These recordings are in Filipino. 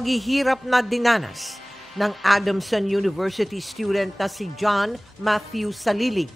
paghihirap na dinanas ng Adamson University student na si John Matthew Salilig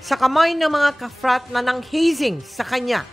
sa kamay ng mga kafrat na nang hazing sa kanya.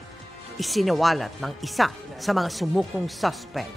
Isinawalat ng isa sa mga sumukong suspect.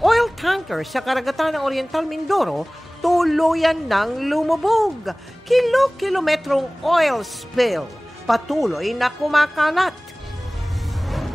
Oil tanker sa karagatan ng Oriental Mindoro tuluyan ng lumubog. Kilo-kilometrong oil spill patuloy na kumakalat.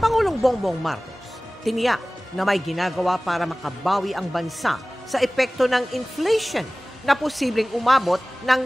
Pangulong Bongbong Marcos tiniyak na may ginagawa para makabawi ang bansa sa epekto ng inflation na posibleng umabot ng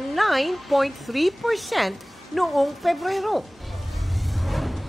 9.3% noong Pebrero.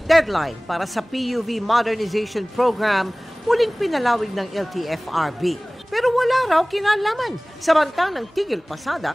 Deadline para sa PUV Modernization Program muling pinalawig ng LTFRB. Pero wala raw kinalaman samantalang tigil pasada.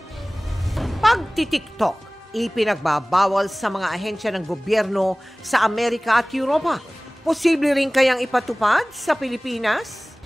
Pagtitiktok, ipinagbabawal sa mga ahensya ng gobyerno sa Amerika at Europa. Posible rin kayang ipatupad sa Pilipinas?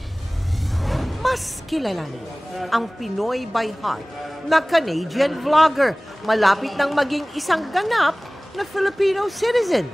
Mas kilalanin ang Pinoy by Heart na Canadian vlogger malapit nang maging isang ganap na Filipino citizen.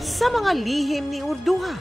Sa mga lihim ni Urduha,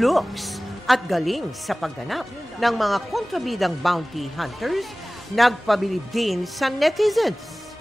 looks at galing sa pagganap ng mga kontrabidang bounty hunters, nagpabilib din sa netizens.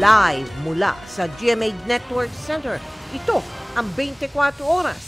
Live mula sa GMA Network Center, ito ang 24 oras.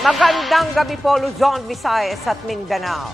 Magandang gabi po Luzon, Visayas at Mindanao.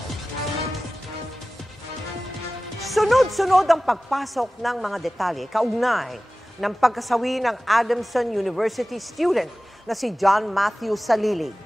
Sunod-sunod ang pagpasok ng mga detalye kaugnay ng pagkasawi ng Adamson University student na si John Matthew Salilig.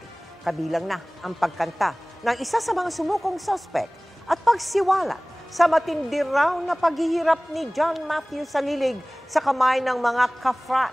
Kabilang na ang pagkanta ng isa sa mga sumukong suspect at pagsiwala sa matindi raw na paghihirap ni John Matthew Salilig sa kamay ng mga kafrat.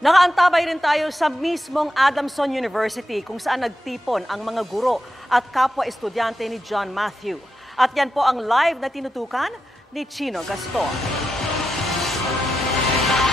Nakaantabay rin tayo sa mismong Adamson University kung saan nagtipon ang mga guro at kapwa-estudyante ni John Matthew. At yan po ang live na tinutukan ni Chino Gaston.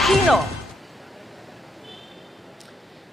Chino,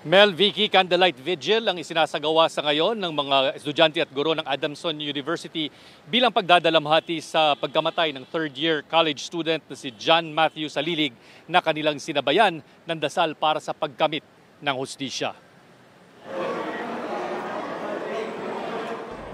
Mel Vicky Candlelight Vigil ang isinasagawa sa ngayon ng mga estudyante at guro ng Adamson University bilang pagdadalamhati sa pagkamatay ng third-year college student na si John Matthew Salilig na kanilang sinabayan ng dasal para sa pagkamit ng hustisya.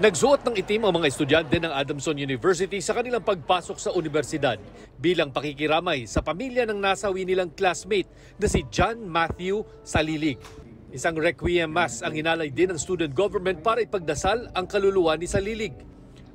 Nagsuot ng itim ang mga estudyante ng Adamson University sa kanilang pagpasok sa universidad bilang pakikiramay sa pamilya ng nasawi nilang classmate na si John Matthew Salilig. Isang requiem mass ang hinalay din ng student government para ipagdasal ang kaluluwa ni Salilig.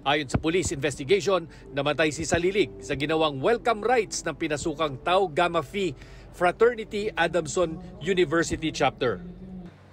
Ayon sa police investigation, namatay si Salilig sa ginawang welcome rites ng pinasukang Tau Gamma Phi Fraternity Adamson University Chapter.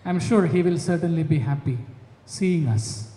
I'm sure He will certainly be happy seeing us,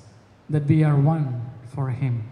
that we are one for Him.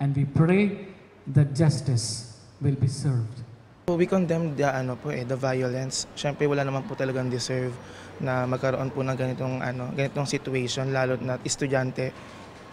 And we pray that justice will be served. So we condemn the, ano po, eh, the violence. Siyempre wala naman po talagang deserve na magkaroon po ng ganitong, ano, ganitong situation, lalo na estudyante,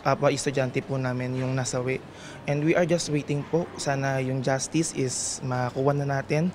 kapwa estudyante po namin yung nasawi. And we are just waiting po. Sana yung justice is makuha na natin.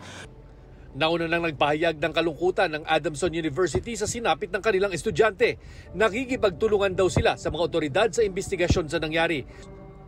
Nauna nang nagpahayag ng kalungkutan ng Adamson University sa sinapit ng kanilang estudyante. Nakikipagtulungan daw sila sa mga otoridad sa investigasyon sa nangyari.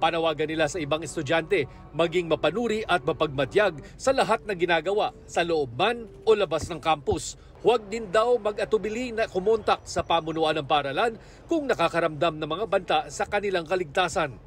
Panawagan nila sa ibang estudyante maging mapanuri at mapagmatyag sa lahat na ginagawa sa loob man o labas ng campus. Huwag din daw mag-atubili na kumontak sa pamunuan ng paralan kung nakakaramdam ng mga banta sa kanilang kaligtasan.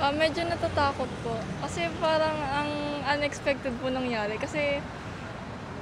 Ah, medyo natatakot po. Kasi parang ang unexpected po nangyari. Kasi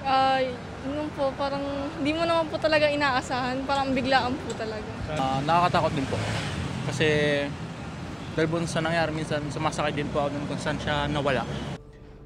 ah, nung po parang hindi mo naman po talaga inaasahan. Parang biglaan po talaga. Ah, nakakatakot din po. Kasi dahil po sa nangyari, minsan sumasakay din po ako dun kung saan siya nawala.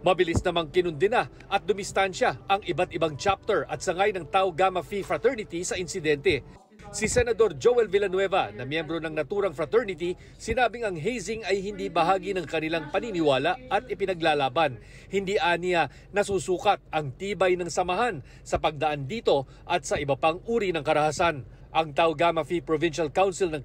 Mabilis namang kinundi na at dumistansya ang iba't ibang chapter at sangay ng Tau Gamma Phi Fraternity sa insidente. Si Senador Joel Villanueva na miyembro ng naturang fraternity, sinabing ang hazing ay hindi bahagi ng kanilang paniniwala at ipinaglalaban. Hindi aniya nasusukat ang tibay ng samahan sa pagdaan dito at sa iba pang uri ng karahasan. Ang Tau Gamma Phi Provincial Council ng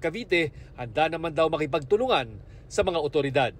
Cavite handa naman daw makipagtulungan sa mga otoridad.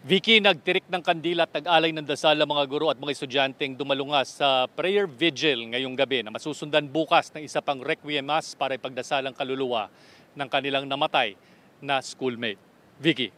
Vicky, nagtirik ng kandila at nag-alay ng dasal ang mga guro at mga estudyanteng dumalungas sa prayer vigil ngayong gabi na masusundan bukas ng isa pang requiem mass para ipagdasal ang kaluluwa ng kanilang namatay na schoolmate. Vicky.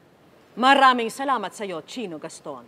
maraming salamat sa iyo, Chino Gaston.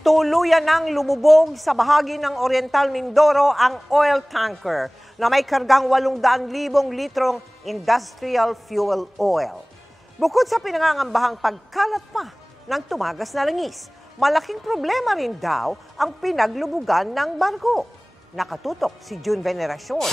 Tuluyan nang lumubog sa bahagi ng Oriental Mindoro ang oil tanker na may kargang 800,000 litrong industrial fuel oil. Bukod sa pinangangambahang pagkalat pa ng tumagas na langis, malaking problema rin daw ang pinaglubugan ng barko. Nakatutok si June Veneracion.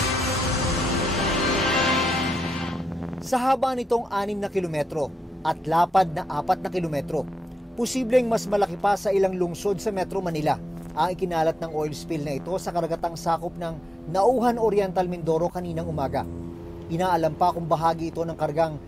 Sa haba nitong 6 na kilometro at lapad na 4 na kilometro, posibleng mas malaki pa sa ilang lungsod sa Metro Manila ang ikinalat ng oil spill na ito sa karagatang sakop ng Nauhan Oriental Mindoro kaninang umaga. Inaalam pa kung bahagi ito ng kargang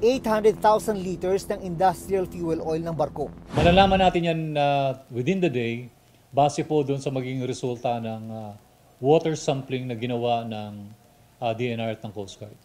800,000 liters ng industrial fuel oil ng barko. Malalaman natin yan uh, within the day base po doon sa maging resulta ng uh, water sampling na ginawa ng uh, DNR at ng Coast Guard.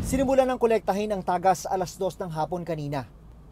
Sinimulan ng kolektahin ang tagas alas 2 ng hapon kanina.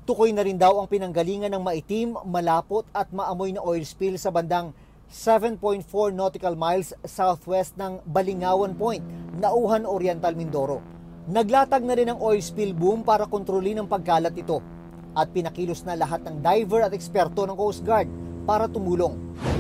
Tukoy na rin daw ang pinanggalingan ng maitim, malapot at maamoy na oil spill sa bandang 7.4 nautical miles southwest ng Balingawan Point, Nauhan Oriental, Mindoro. Naglatag na rin ang oil spill boom para kontrolin ang pagkalat ito at pinakilos na lahat ng diver at eksperto ng Coast Guard para tumulong.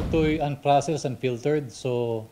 Ito'y unprocessed and filtered so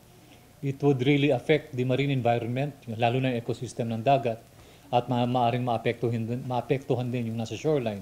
it would really affect the marine environment, lalo na yung ecosystem ng dagat at ma maaaring maapektuhan din, maapektuhan din yung nasa shoreline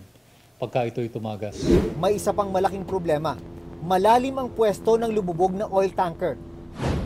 pagka ito'y tumagas. May isa pang malaking problema. Malalim ang pwesto ng lumubog na oil tanker.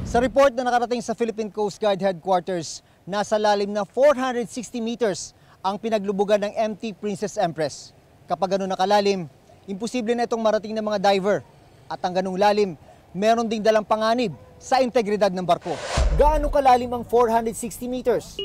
Sa report na nakarating sa Philippine Coast Guard Headquarters, nasa lalim na 460 meters ang pinaglubugan ng MT Princess Empress. Kapag ganun nakalalim, imposible na itong marating ng mga diver. At ang ganung lalim, meron ding dalang panganib sa integridad ng barko. Gaano kalalim ang 460 meters?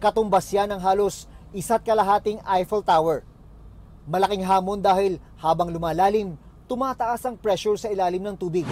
Katumbas yan ng halos isa't kalahating Eiffel Tower. Malaking hamon dahil habang lumalalim, tumataas ang pressure sa ilalim ng tubig.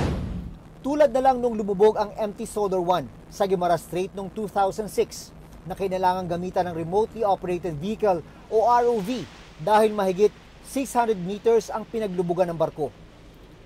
Tulad na lang nung lumubog ang MT Sodor 1 sa Guimaras Strait noong 2006 na kailangang gamitan ng remotely operated vehicle o ROV dahil mahigit 600 meters ang pinaglubugan ng barko.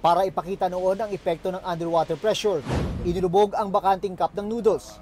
Para ipakita noon ang epekto ng underwater pressure, inilubog ang bakanting cup ng noodles.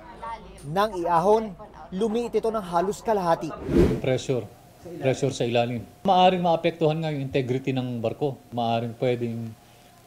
Nang iahon, lumiit ito ng halos kalahati. Pressure, pressure sa ilalim. Maaring maapektuhan nga yung integrity ng barko. Maaring pwedeng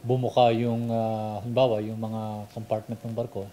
bumuka yung, uh, halimbawa, yung mga compartment ng barko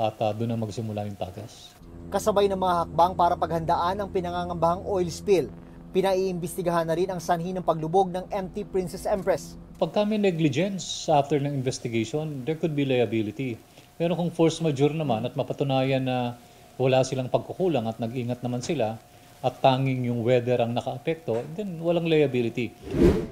at uh, doon na magsimula yung tagas. Kasabay ng mga hakbang para paghandaan ang pinangangambahang oil spill, pinaiimbestigahan na rin ang sanhi ng paglubog ng MT Princess Empress. Pagka may negligence after ng investigation, there could be liability. Pero kung force majeure naman at mapatunayan na wala silang pagkukulang at nag-ingat naman sila at tanging yung weather ang nakaapekto, then walang liability.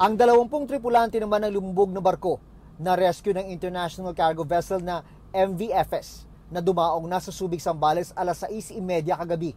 Ang dalawampung tripulante naman ng lumubog na barko na rescue ng International Cargo Vessel na MVFS na dumaong nasa Subic, Sambales alas 6.30 kagabi.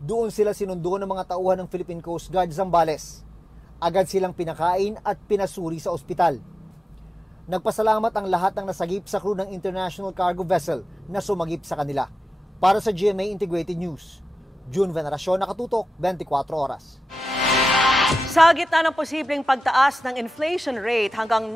Doon sila sinundo ng mga tauhan ng Philippine Coast Guard Zambales. Agad silang pinakain at pinasuri sa ospital. Nagpasalamat ang lahat ng nasagip sa crew ng International Cargo Vessel na sumagip sa kanila. Para sa GMA Integrated News, June Veneracion, nakatutok 24 oras. Sa gitna ng posibleng pagtaas ng inflation rate hanggang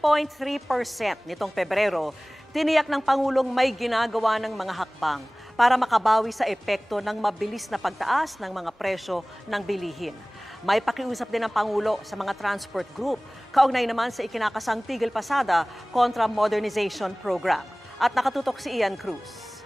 9.3% nitong Pebrero, tiniyak ng Pangulong may ginagawa ng mga hakbang para makabawi sa epekto ng mabilis na pagtaas ng mga presyo ng bilihin. May pakiusap din ng Pangulo sa mga transport group, kaugnay naman sa ikinakasang Tigil Pasada kontra Modernization Program. At nakatutok si Ian Cruz.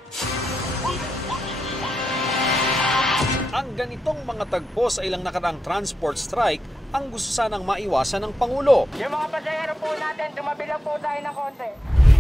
Ganitong mga tagpo sa ilang nakaraang transport strike ang gusto sanang maiwasan ng Pangulo. Yung mga pasahero po natin, tumabi lang po tayo ng konti.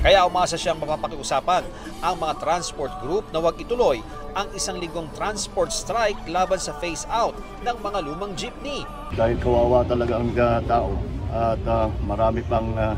Kaya umasa siyang mapapakiusapan ang mga transport group na wag ituloy ang isang linggong transport strike laban sa phase-out ng mga lumang jeepney. Dahil kawawa talaga ang uh, tao at uh, marami pang uh,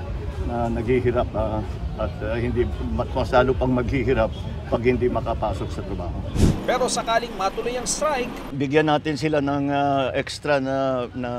na naghihirap uh, at uh, hindi mas masalo pang maghihirap pag hindi makapasok sa trabaho. Pero sakaling matuloy ang strike, Bigyan natin sila ng uh, extra na, na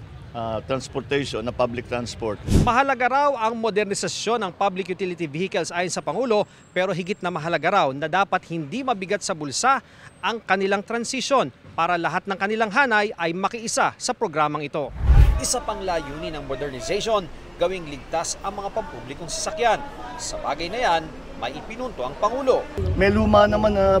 uh, transportation, na public transport. mahalaga raw ang modernisasyon ng public utility vehicles ayon sa Pangulo pero higit na mahalaga raw na dapat hindi mabigat sa bulsa ang kanilang transition para lahat ng kanilang hanay ay makiisa sa programang ito. Isa pang layunin ng modernization, gawing ligtas ang mga pampublikong sasakyan. Sa bagay na yan, may ipinunto ang Pangulo. May luma naman na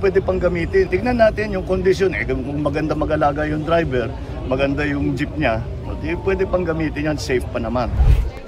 pwede pang gamitin. Tignan natin yung kondisyon. Eh, kung maganda mag-alaga yung driver, maganda yung jeep niya, di pwede pang gamitin yan, safe pa naman.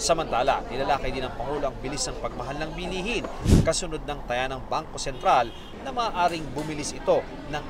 Samantala, nilalakay din ng Pangulo ang bilis ng pagmahal ng bilihin kasunod ng taya ng Bangko Sentral na maaaring bumilis ito ng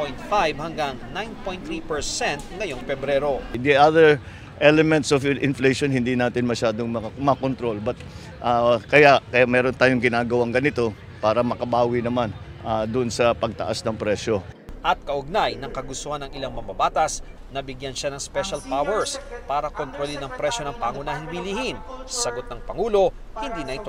8.5 hanggang 9.3% ngayong Pebrero. The other elements of inflation hindi natin masyadong mak- makontrol but uh, kaya kaya meron tayong ginagawang ganito para makabawi naman uh, doon sa pagtaas ng presyo. At kaugnay ng kagustuhan ng ilang mambabatas, nabigyan siya ng special powers para kontrolin ang presyo ng pangunahing bilihin. Sagot ng Pangulo, hindi na ito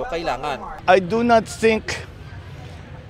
kailangan. I do not think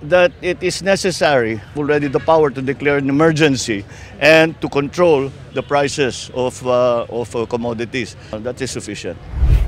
that it is necessary already the power to declare an emergency and to control the prices of uh, of uh, commodities. That is sufficient.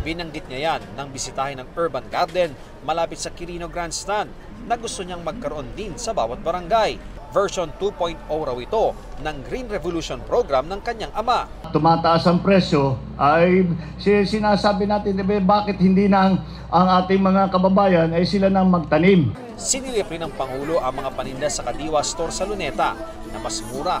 Binanggit niya yan nang bisitahin ng Urban Garden malapit sa Quirino Grandstand na gusto niyang magkaroon din sa bawat barangay. Version 2.0 raw ito ng Green Revolution program ng kanyang ama. Tumataas ang presyo ay si- sinasabi natin, "Diba, bakit hindi na ang, ang ating mga kababayan ay sila nang magtanim? Sinilip rin ng Pangulo ang mga paninda sa Kadiwa Store sa Luneta na mas mura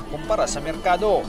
kumpara sa merkado.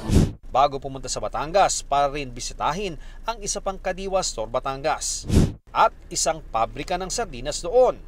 Bago pumunta sa Batangas para rin bisitahin ang isa pang Kadiwa Store Batangas at isang pabrika ng sardinas doon.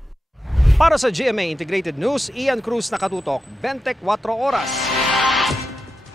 Para sa GMA Integrated News, Ian Cruz nakatutok, 24 oras.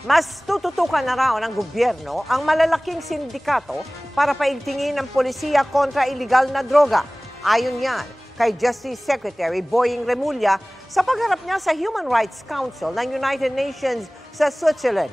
Mas tututukan na raw ng gobyerno ang malalaking sindikato para paigtingin ng polisiya kontra iligal na droga. Ayon yan kay Justice Secretary Boying Remulla sa pagharap niya sa Human Rights Council ng United Nations sa Switzerland.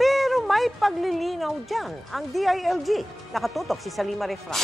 Pero may paglilinaw dyan ang DILG. Nakatutok si Salima Refra.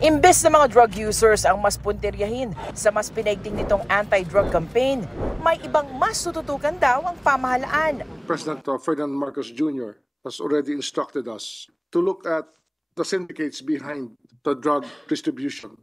Imbes na mga drug users ang mas punteryahin sa mas pinaigting nitong anti-drug campaign, may ibang mas tututukan daw ang pamahalaan. President uh, Ferdinand Marcos Jr. has already instructed us to look at the syndicates behind the drug distribution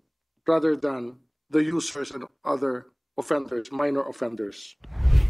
rather than the users and other offenders, minor offenders.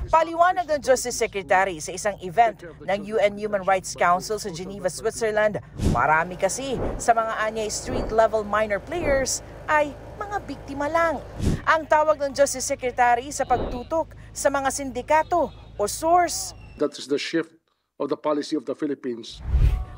Paliwanag ng Justice Secretary sa isang event ng UN Human Rights Council sa Geneva, Switzerland, marami kasi sa mga anyay street-level minor players ay mga biktima lang. Ang tawag ng Justice Secretary sa pagtutok sa mga sindikato o source. That is the shift of the policy of the Philippines.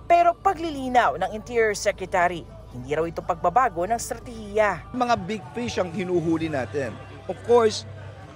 Pero paglilinaw ng Interior Secretary, hindi raw ito pagbabago ng strategiya. Mga big fish ang hinuhuli natin. Of course,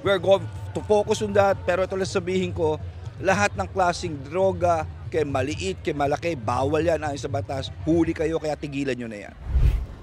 we're going to focus on that. Pero ito lang sabihin ko, lahat ng klaseng droga, kay maliit, kay malaki, bawal yan ayon sa batas. Huli kayo, kaya tigilan nyo na yan.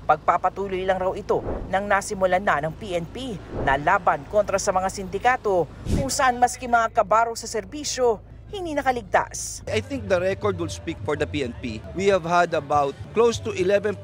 Pagpapatuloy lang raw ito nang nasimulan na ng PNP na laban kontra sa mga sindikato kung saan maski mga kabaro sa serbisyo hindi nakaligtas. I think the record will speak for the PNP. We have had about close to 11.3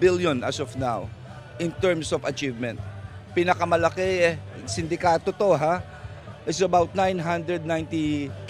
billion as of now in terms of achievement. Pinakamalaki eh, sindikato to ha, is about 990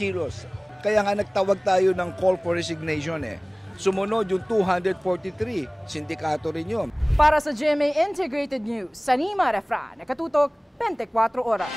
kilos. Kaya nga nagtawag tayo ng call for resignation eh. Sumunod yung 243, sindikato rin yun. Para sa GMA Integrated News, Sanima Refra, nakatutok 24 oras.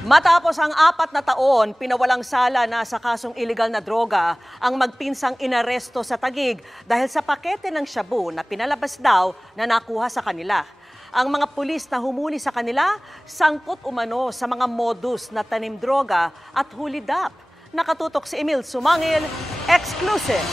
Matapos ang apat na taon, pinawalang sala na sa kasong iligal na droga ang magpinsang inaresto sa Tagig dahil sa pakete ng shabu na pinalabas daw na nakuha sa kanila. Ang mga pulis na humuli sa kanila, sangkot umano sa mga modus na tanim droga at hulidap. Nakatutok si Emil Sumangil, exclusive.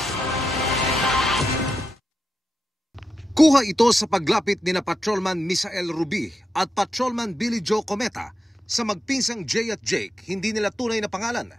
Kuha ito sa paglapit ni na Patrolman Misael Rubi at Patrolman Billy Joe Cometa sa magpinsang Jay at Jake, hindi nila tunay na pangalan.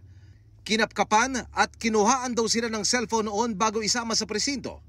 Kinapkapan at kinuhaan daw sila ng cellphone noon bago isama sa presinto.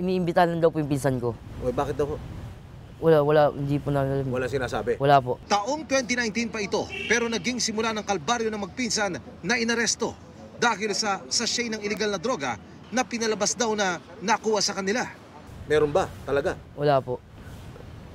Iniimbitahan lang daw po yung pinsan ko. Uy, bakit daw? Wala, wala, hindi po na Wala sinasabi? Wala po. Taong 2019 pa ito, pero naging simula ng kalbaryo ng magpinsan na inaresto dahil sa sachet ng iligal na droga na pinalabas daw na nakuha sa kanila. Meron ba? Talaga? Wala po.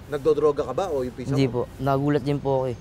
Nagdodroga ka ba o yung pinsan Hindi mo? po. Nagulat din po ako eh.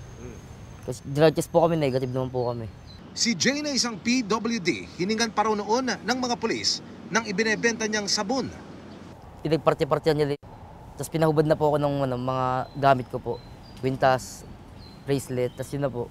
Kasi drug test po kami, negative naman po kami. Si Jay na isang PWD, hiningan pa raw noon ng mga pulis nang ibinebenta niyang sabon. Pinagparty-partyan niya din. Tapos pinahubad na po ako ng ano, mga gamit ko po. Quintas, bracelet, tapos yun na po.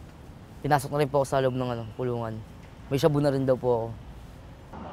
Pinasok na rin po ako sa loob ng ano, kulungan. May shabu na rin daw po ako.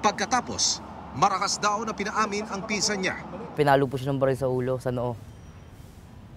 Pagkatapos, marakas daw na pinaamin ang pinsan niya. Pinalo po siya ng baril sa ulo, sa noo.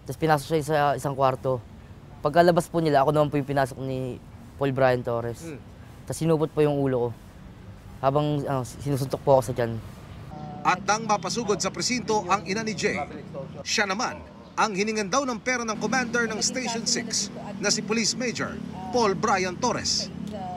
Tapos pinasok siya sa isang kwarto. Pagkalabas po nila, ako naman po yung pinasok ni Paul Brian Torres. Hmm. Tapos sinupot po yung ulo ko. habang ano, sinusuntok po ako sa tiyan. At nang mapasugod sa presinto ang ina ni Jay, siya naman ang hiningan daw ng pera ng commander ng Station 6 na si Police Major Paul Brian Torres.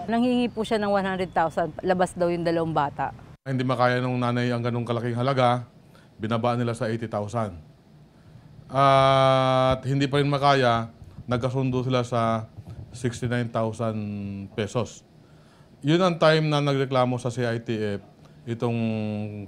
Nanghingi po siya ng 100,000, labas daw yung dalawang bata. Hindi makaya ng nanay ang ganong kalaking halaga, binabaan nila sa 80,000. At hindi pa rin makaya, nagkasundo sila sa 69,000 pesos. Yun ang time na nagreklamo sa CITF itong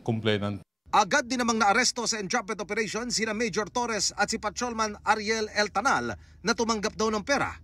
complainant. Agad din namang naaresto sa entrapment operation sina Major Torres at si Patrolman Ariel Eltanal na tumanggap daw ng pera.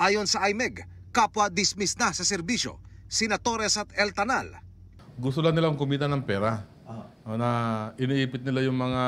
Ayon sa IMEG, kapwa dismiss na sa serbisyo sina Torres at Eltanal. Gusto lang nilang kumita ng pera. O Na iniipit nila yung mga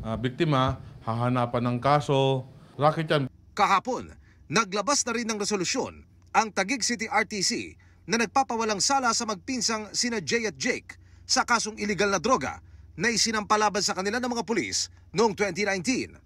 ah, biktima, hahanapan ng kaso. Racket yan. Kahapon, naglabas na rin ng resolusyon ang Taguig City RTC na nagpapawalang sala sa magpinsang sina Jay at Jake sa kasong iligal na droga na isinampalaban sa kanila ng mga pulis noong 2019.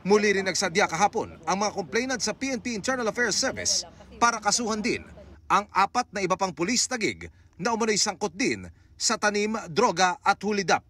Muli rin nagsadya kahapon ang mga complainant sa PNP Internal Affairs Service para kasuhan din ang apat na iba pang pulis tagig na umunoy sangkot din sa tanim, droga at hulidap.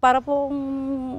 Para pong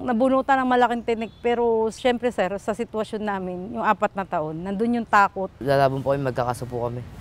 nabunutan ng malaking tinik pero syempre sir, sa sitwasyon namin, yung apat na taon, nandun yung takot. Lalaban po kami, magkakaso po kami.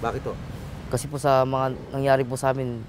Bakit to? Kasi po sa mga nangyari po sa amin,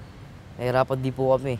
nahirapan di po kami.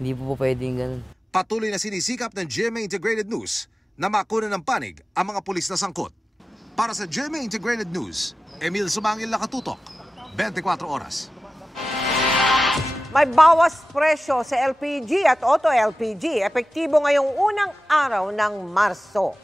Hindi po po pwedeng ganun. Patuloy na sinisikap ng GMA Integrated News na makuna ng panig ang mga pulis na sangkot. Para sa GMA Integrated News, Emil Sumangil Nakatutok, 24 oras. May bawas presyo sa LPG at Auto LPG, epektibo ngayong unang araw ng Marso.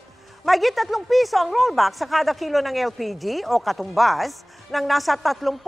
May 3 piso ang rollback sa kada kilo ng LPG o katumbas ng nasa 38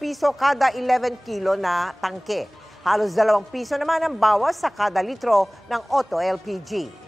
piso kada 11 kilo na tangke. Halos 2 piso naman ang bawas sa kada litro ng Auto LPG.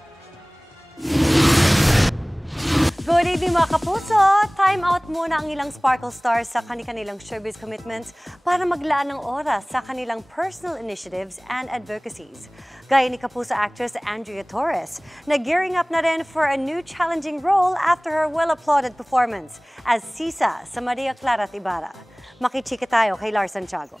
Good evening mga kapuso! Time out muna ang ilang Sparkle Stars sa kanilang showbiz commitments para maglaan ng oras sa kanilang personal initiatives and advocacies. Gaya ni kapuso actress Andrea Torres, na gearing up na rin for a new challenging role after her well-applauded performance as Sisa sa Maria Clara Ibarra. Makichika tayo kay Lars Santiago.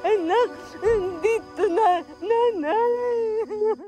Anak, dito na, nanay.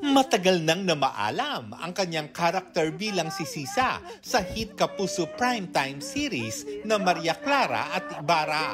Matagal nang namaalam ang kanyang karakter bilang si Sisa sa hit Kapuso Primetime series na Maria Clara at Ibarra.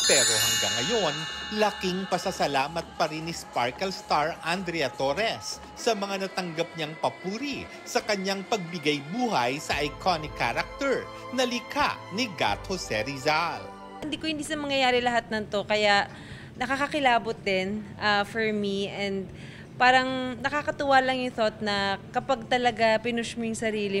Pero hanggang ngayon, laking pasasalamat pa rin ni Sparkle star Andrea Torres sa mga natanggap niyang papuri sa kanyang pagbigay buhay sa iconic character na likha ni Gat Jose Rizal. Hindi ko hindi sa mangyayari lahat ng to, kaya nakakakilabot din uh, for me and parang nakakatuwa lang yung thought na kapag talaga pinush mo yung sarili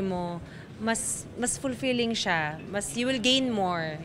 mo, mas mas fulfilling siya. Mas you will gain more.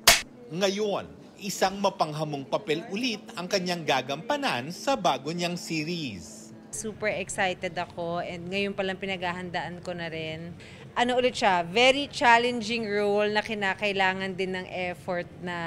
Ngayon, isang mapanghamong papel ulit ang kanyang gagampanan sa bago niyang series. Super excited ako and ngayon palang pinaghahandaan ko na rin. Ano ulit siya, very challenging role na kinakailangan din ng effort na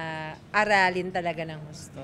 aralin talaga ng gusto.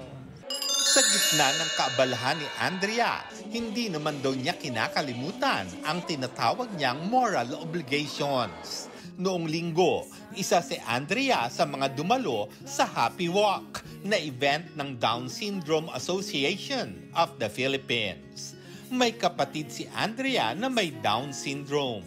Sa gitna ng kaabalahan ni Andrea, hindi naman daw niya kinakalimutan ang tinatawag niyang moral obligations. Noong linggo, isa si Andrea sa mga dumalo sa Happy Walk na event ng Down Syndrome Association of the Philippines. May kapatid si Andrea na may Down syndrome.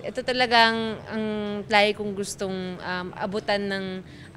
Ito talagang ang lagi kong gustong um, abutan ng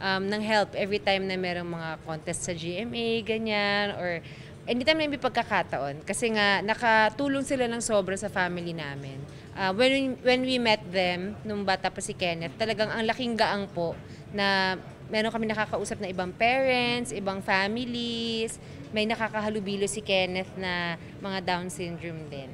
um, ng help every time na merong mga contest sa GMA, ganyan, or anytime na may pagkakataon. Kasi nga, nakatulong sila ng sobra sa family namin. Uh, when, when we met them, nung bata pa si Kenneth, talagang ang laking gaang po na meron kami nakakausap na ibang parents, ibang families, may nakakahalubilo si Kenneth na mga Down syndrome din.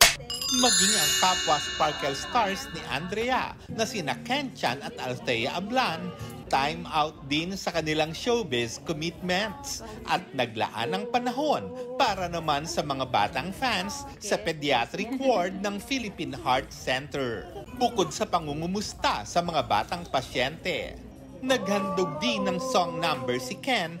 Maging ang kapwa Sparkle Stars ni Andrea na sina Ken Chan at Althea Ablan time out din sa kanilang showbiz commitments at naglaan ng panahon para naman sa mga batang fans sa pediatric ward ng Philippine Heart Center. Bukod sa pangungumusta sa mga batang pasyente, naghandog din ng song number si Ken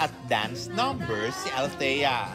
at dance number si Althea.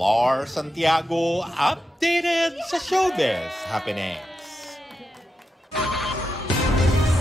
Lar Santiago updated sa showbiz happenings.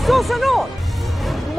Susunod,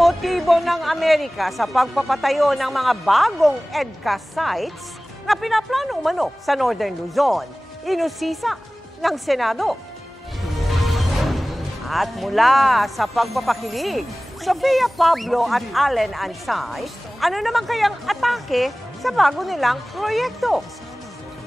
motibo ng Amerika sa pagpapatayo ng mga bagong EDCA sites na pinaplano umano sa Northern Luzon. Inusisa ng Senado. At mula sa pagpapakilig, Sofia Pablo at Allen Ansay, ano naman kayang atake sa bago nilang proyekto?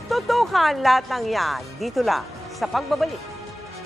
Tutukan lahat ng yan dito lang sa pagbabalik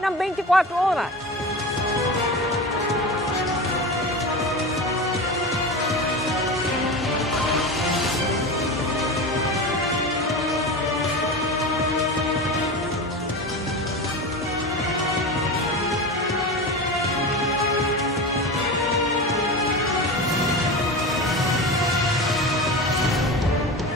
ng 24 oras.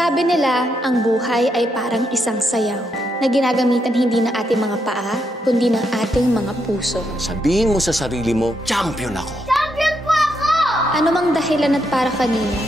Sabi nila, ang buhay ay parang isang sayaw na ginagamitan hindi ng ating mga paa, kundi ng ating mga puso. Sabihin mo sa sarili mo, champion ako. Champion po ako! Ano mang dahilan at para kanino,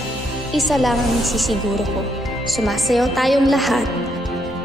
isa lang ang sisiguro ko. Sumasayaw tayong lahat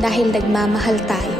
dahil nagmamahal tayo.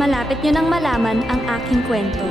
Malapit nyo nang malaman ang aking kwento.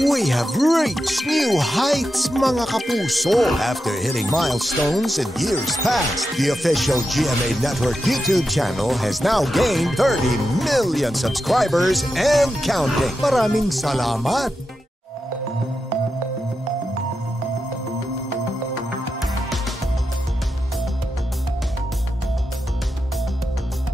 We have reached new heights, mga kapuso. After hitting milestones in years past, the official GMA Network YouTube channel has now gained 30 million subscribers and counting. Maraming salamat!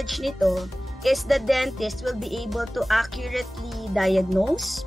Advantage nito is the dentist will be able to accurately diagnose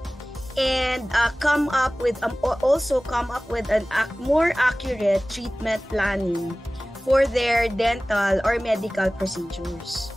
and uh, come up with um, al- also come up with an ac- more accurate treatment planning for their dental or medical procedures.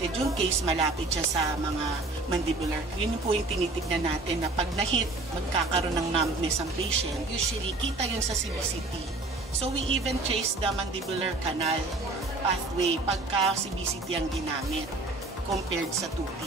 Complicated yung case, malapit siya sa mga mandibular. Yun po yung tinitignan natin na pag na-hit, magkakaroon ng numbness ang patient. Usually, kita yun sa CBCT. So we even trace the mandibular canal pathway pagka CBCT ang ginamit compared sa 2T.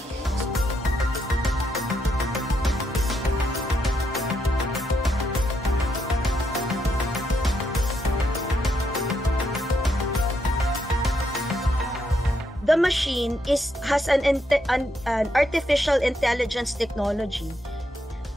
Machine is has an, an, an artificial intelligence technology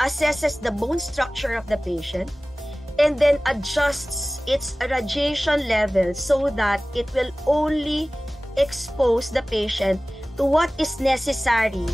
assesses the bone structure of the patient and then adjusts its radiation level so that it will only expose the patient to what is necessary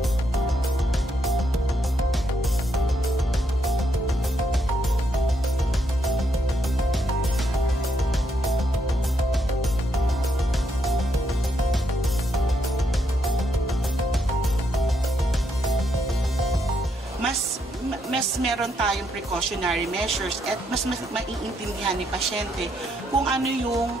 precautionary measures at mas, mas maiintindihan ni pasyente kung ano yung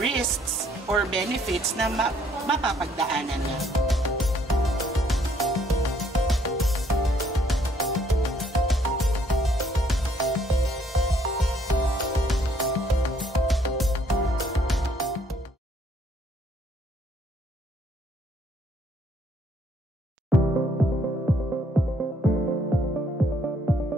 risks or benefits na ma- mapapagdaanan niya.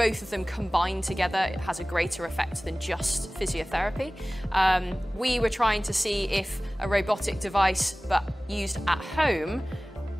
Both of them combined together it has a greater effect than just physiotherapy. Um, we were trying to see if a robotic device, but used at home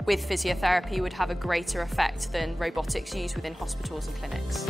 with physiotherapy, would have a greater effect than robotics used within hospitals and clinics.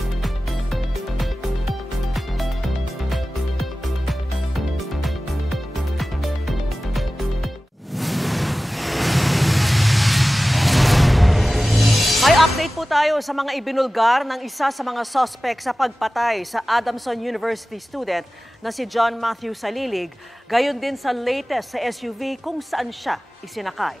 May update po tayo sa mga ibinulgar ng isa sa mga suspect sa pagpatay sa Adamson University student na si John Matthew Salilig, gayon din sa latest sa SUV kung saan siya isinakay.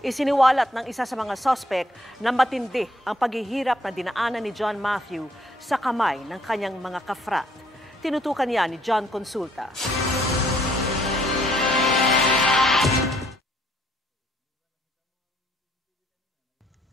Isiniwalat ng isa sa mga suspect na matindi ang paghihirap na dinaanan ni John Matthew sa kamay ng kanyang mga kafrat. Tinutukan niya ni John Consulta.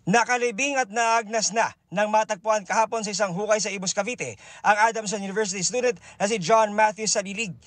Nakalibing at naagnas na nang matagpuan kahapon sa isang hukay sa Ibus Cavite ang Adamson University student na si John Matthew Salilig.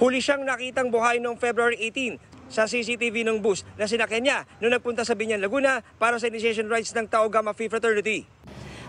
Huli siyang nakitang buhay noong February 18 sa CCTV ng bus na sinakyan niya noong nagpunta sa Binyan, Laguna para sa initiation rites ng Tau Gamma Phi Fraternity.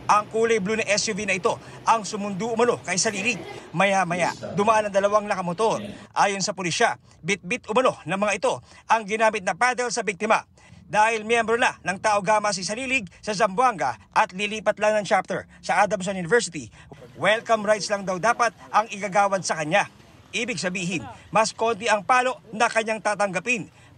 Ang kulay blue na SUV na ito ang sumundo umano kay Salilig. Maya-maya, dumaan ang dalawang nakamotor. Ayon sa pulisya, bit-bit umano ng mga ito ang ginamit na paddle sa biktima dahil miyembro na ng Tao Gama si Salilig sa Zamboanga at lilipat lang ng chapter sa Adamson University. Welcome rights lang daw dapat ang igagawad sa kanya. Ibig sabihin, mas konti ang palo na kanyang tatanggapin,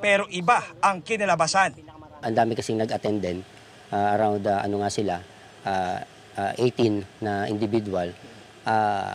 pero iba ang kinalabasan. Ang dami kasing nag-attend din, uh, around uh, ano nga sila, uh, uh, 18 na individual. Uh,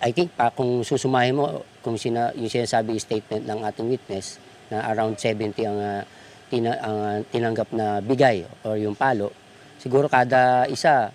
I think pa kung susumahin mo, kung sina, yung sinasabi statement ng ating witness na around 70 ang uh, tina, uh, tinanggap na bigay or yung palo, siguro kada isa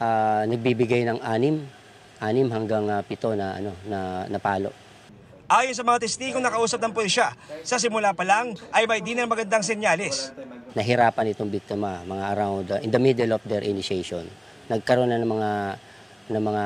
uh, nagbibigay ng anim, anim hanggang uh, pito na ano na, na palo. Ayon sa mga testigong nakausap ng pulisya, sa simula pa lang ay may di na magandang senyales. Nahirapan itong biktima mga around uh, in the middle of their initiation. Nagkaroon na ng mga ng mga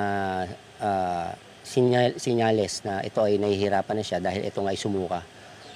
uh, sinyal, sinyales na ito ay nahihirapan na siya dahil ito nga ay sumuka.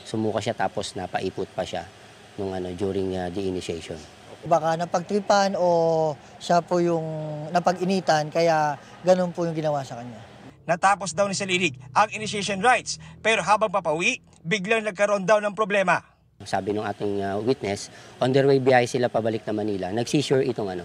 Sumuka siya tapos napaipot pa siya nung ano during uh, the initiation. Baka napagtripan o siya po yung napag-initan kaya ganun po yung ginawa sa kanya. Natapos daw ni Salilig ang initiation rites pero habang papauwi, biglang nagkaroon daw ng problema. Sabi ng ating uh, witness, on their way biyahe sila pabalik na Manila. Nag-seizure itong ano,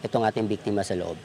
itong ating biktima sa loob.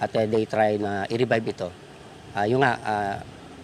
at uh, they try na i-revive ito. Uh, yung nga, uh,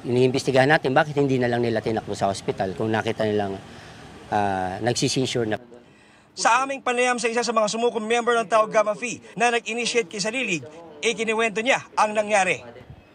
iniimbestigahan natin bakit hindi na lang nila tinakbo sa hospital kung nakita nilang uh, nagsisensure na. Sa aming panayam sa isa sa mga sumukong member ng Tao Gamma Phi na nag-initiate kay Salilig, ikiniwento niya ang nangyari.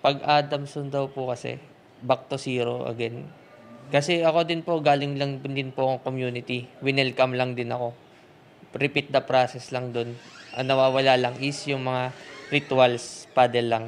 Pag Adamson daw po kasi, back to zero again. Kasi ako din po, galing lang din po ang community. Winelcome lang din ako. Repeat the process lang doon. Ang nawawala lang is yung mga rituals, paddle lang.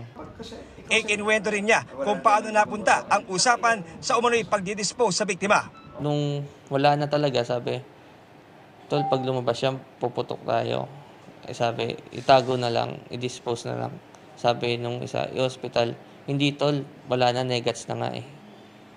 Ikinwento rin niya kung paano napunta ang usapan sa umano'y pagdidispose sa biktima. Nung wala na talaga, sabi, Tol, pag lumabas siya, puputok tayo. Eh, sabi, itago na lang, i-dispose na lang. Sabi nung isa, i-hospital, hindi tol, wala na, negats na nga eh.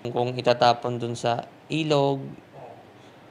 Kung itatapon dun sa ilog,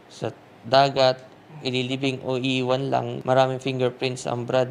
sa dagat, ililibing o iiwan lang, maraming fingerprints ang Brad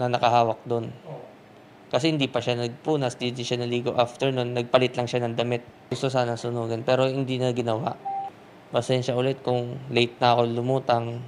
na nakahawak doon. Kasi hindi pa siya nagpunas, hindi siya naligo after nun, nagpalit lang siya ng damit. Gusto sana sunugan, pero hindi na ginawa. Pasensya ulit kung late na ako lumutang.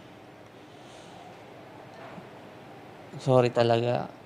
Sorry talaga.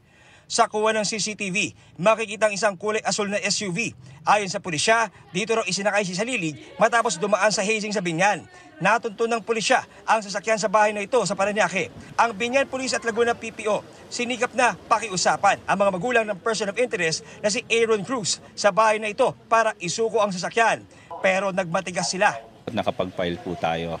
Sa kuha ng CCTV, makikita ang isang kulay asul na SUV. Ayon sa pulisya, dito raw isinakay si Salilig matapos dumaan sa hazing sa Binyan. Natuntun ng pulisya ang sasakyan sa bahay na ito sa Paranaque. Ang Binyan Police at Laguna PPO sinikap na pakiusapan ang mga magulang ng person of interest na si Aaron Cruz sa bahay na ito para isuko ang sasakyan. Pero nagmatigas sila nakapag-file po tayo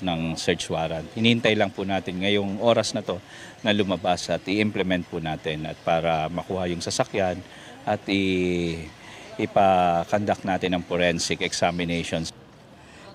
ng search warrant. Hinihintay lang po natin ngayong oras na to na lumabas at i-implement po natin at para makuha yung sasakyan at i- ipa-conduct natin ang forensic examinations.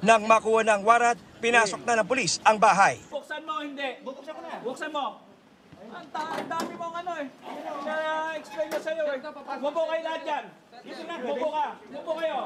Nang makuha ng warrant, pinasok na ng pulis ang bahay. Buksan mo, hindi. Buksan mo na. Buksan mo. Ang, dami mong ano eh. Na-explain na sa'yo eh. Mubo kayo lahat yan. Mubo ka. Mubo kayo.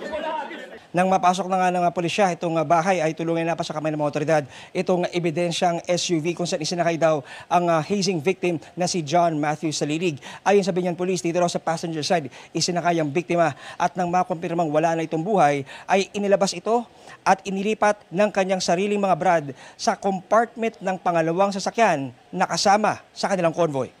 Nang mapasok na nga ng pulisya, itong uh, bahay ay tulungan na pa sa kamay ng mga otoridad. Itong ebidensyang SUV kung saan isinakay daw ang uh, hazing victim na si John Matthew Salilig. Ayon sa Binyan Police, dito raw sa passenger side, isinakay ang biktima at nang makumpirmang wala na itong buhay, ay inilabas ito at inilipat ng kanyang sariling mga brad sa compartment ng pangalawang sasakyan na kasama sa kanilang convoy.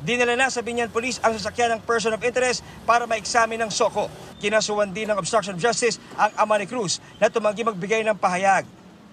Dinala na sa Binyan Police ang sasakyan ng person of interest para ma-examine ng SOCO. Kinasuhan din ng obstruction of justice ang ama Cruz na tumanggi magbigay ng pahayag.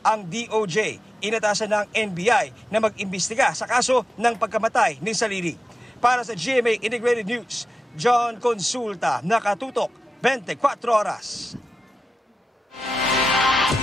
Ang DOJ inatasan ng NBI na mag-imbestiga sa kaso ng pagkamatay ni Salili. Para sa GMA Integrated News, John Consulta, nakatutok 24 oras.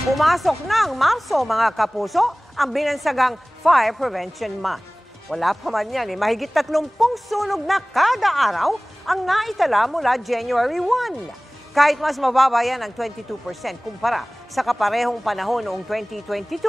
Pumasok ang Marso, mga kapuso, ang binansagang Fire Prevention Month. Wala pa man yan eh. Mahigit 30 sunog na kada araw ang naitala mula January 1. Kahit mas mababa yan ng 22% kumpara sa kaparehong panahon noong 2022,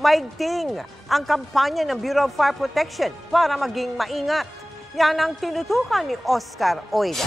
maigting ang kampanya ng Bureau of Fire Protection para maging maingat. Yan ang tinutukan ni Oscar Oida.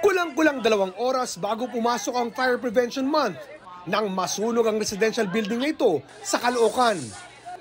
Kulang-kulang dalawang oras bago pumasok ang Fire Prevention Month nang masunog ang residential building na ito sa Caloocan.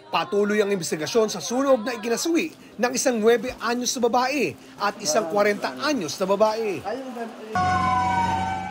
Patuloy ang investigasyon sa sunog na ikinasui ng isang 9 anyos na babae at isang 40 anyos na babae.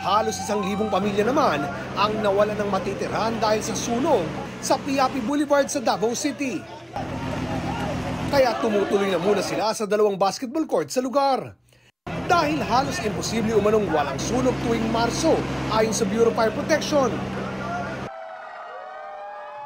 Halos isang libong pamilya naman ang nawala ng matitirhan dahil sa sunog sa Piapi Boulevard sa Davao City. Kaya tumutuloy na muna sila sa dalawang basketball court sa lugar. Dahil halos imposible umanong walang sunog tuwing Marso ayon sa Bureau of Fire Protection.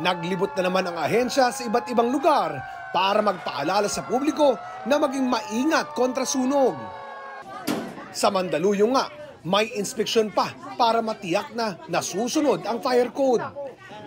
Naglibot na naman ang ahensya sa iba't ibang lugar para magpaalala sa publiko na maging maingat kontra sunog. Sa Mandaluyong nga, may inspeksyon pa para matiyak na nasusunod ang fire code.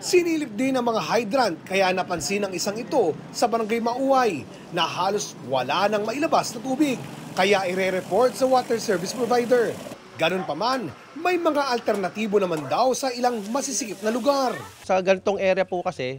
Sinilip din ang mga hydrant kaya napansin ang isang ito sa barangay Mauay na halos wala nang mailabas na tubig kaya ire-report sa water service provider. Ganun pa man, may mga alternatibo naman daw sa ilang masisikip na lugar. Sa ganitong area po kasi,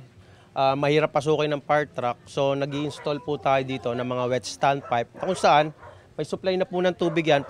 uh, mahirap pasukin ng fire truck. So nag install po tayo dito ng mga wet stand pipe kung saan may supply na po ng tubig yan.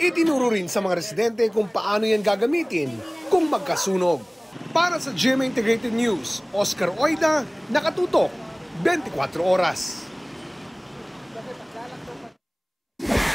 Itinuro rin sa mga residente kung paano yan gagamitin kung magkasunog. Para sa GMA Integrated News, Oscar Oida, nakatutok 24 oras.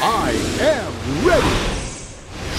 I am ready!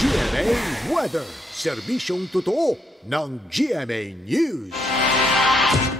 GMA Weather, serbisyong totoo ng GMA News.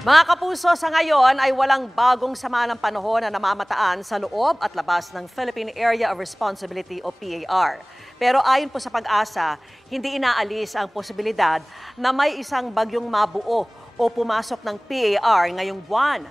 Mga kapuso, sa ngayon ay walang bagong sama ng panahon na namamataan sa loob at labas ng Philippine Area of Responsibility o PAR. Pero ayon po sa pag-asa, hindi inaalis ang posibilidad na may isang bagyong mabuo o pumasok ng PAR ngayong buwan.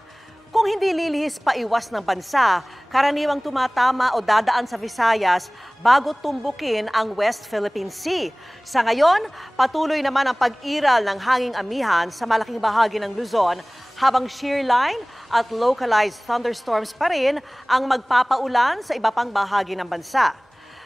Kung hindi lilihis pa iwas ng bansa, karaniwang tumatama o dadaan sa Visayas bago tumbukin ang West Philippine Sea. Sa ngayon, patuloy naman ang pag-iral ng hanging amihan sa malaking bahagi ng Luzon habang shear line at localized thunderstorms pa rin ang magpapaulan sa iba pang bahagi ng bansa.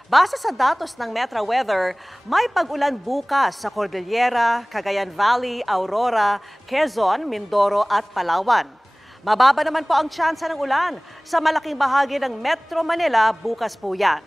Base sa datos ng Metra Weather, may pag-ulan bukas sa Cordillera, Cagayan Valley, Aurora, Quezon, Mindoro at Palawan. Mababa naman po ang tsansa ng ulan sa malaking bahagi ng Metro Manila bukas po yan.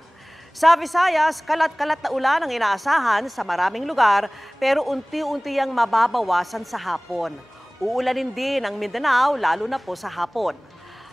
Sa Visayas, kalat-kalat na ulan ang inaasahan sa maraming lugar pero unti-unti ang mababawasan sa hapon. Uulanin din ang Mindanao lalo na po sa hapon.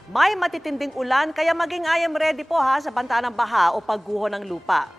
May matitinding ulan kaya maging I am ready po ha sa banta ng baha o pagguho ng lupa.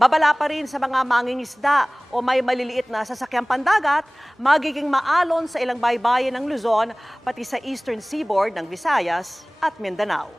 Babala pa rin sa mga mangingisda o may maliliit na sasakyang pandagat, magiging maalon sa ilang baybayin ng Luzon, pati sa eastern seaboard ng Visayas at Mindanao.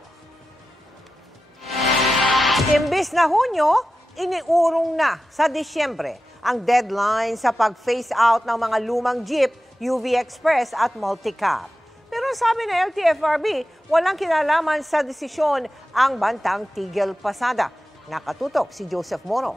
Imbis na Hunyo, iniurong na sa Disyembre ang deadline sa pag-phase out ng mga lumang jeep, UV Express at Multicab. Pero sabi ng LTFRB, walang kinalaman sa desisyon ang bantang Tigil Pasada. Nakatutok si Joseph Moro.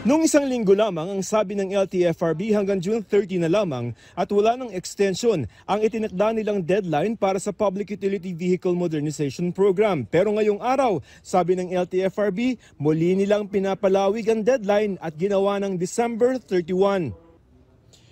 Noong isang linggo lamang ang sabi ng LTFRB hanggang June 30 na lamang at wala ng extension ang itinakda nilang deadline para sa Public Utility Vehicle Modernization Program. Pero ngayong araw, sabi ng LTFRB, muli nilang pinapalawig ang deadline at ginawa ng December 31.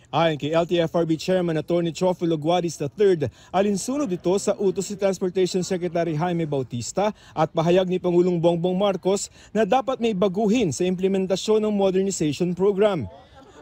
Ayon kay LTFRB Chairman Atty. Chofilo Guadis III, alinsunod ito sa utos si Transportation Secretary Jaime Bautista at pahayag ni Pangulong Bongbong Marcos na dapat may baguhin sa implementasyon ng modernization program.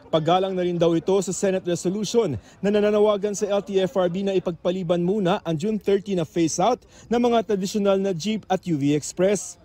Paggalang na rin daw ito sa Senate resolution na nananawagan sa LTFRB na ipagpaliban muna ang June 30 na phase-out ng mga tradisyonal na Jeep at UV Express.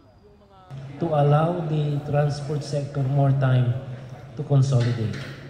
To allow the transport sector more time to consolidate.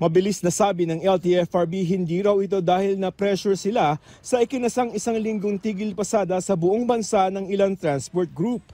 Mabilis na sabi ng LTFRB hindi raw ito dahil na pressure sila sa ikinasang isang linggong tigil pasada sa buong bansa ng ilang transport group.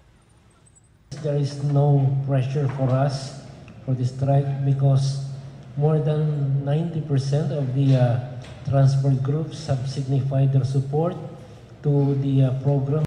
There is no pressure for us for the strike because more than 90% of the uh, transport groups have signified their support to the uh, program.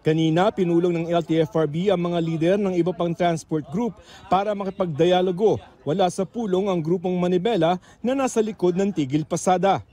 Kanina, pinulong ng LTFRB ang mga lider ng iba pang transport group para makipagdialogo. Wala sa pulong ang grupong Manibela na nasa likod ng Tigil Pasada.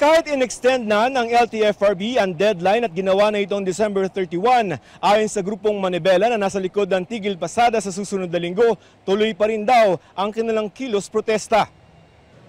Kahit in-extend na ng LTFRB ang deadline at ginawa na itong December 31, ayon sa grupong Manibela na nasa likod ng Tigil Pasada sa susunod na linggo, tuloy pa rin daw ang kanilang kilos protesta.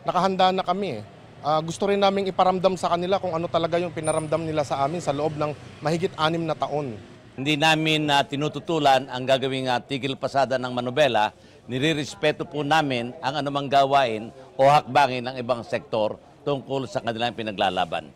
Nakahanda na kami eh uh, gusto rin naming iparamdam sa kanila kung ano talaga yung pinaramdam nila sa amin sa loob ng mahigit anim na taon. Hindi namin uh, tinututulan ang gagawing uh, tigil pasada ng Manobela. Nirirespeto po namin ang anumang gawain o hakbangin ng ibang sektor tungkol sa kanilang pinaglalaban.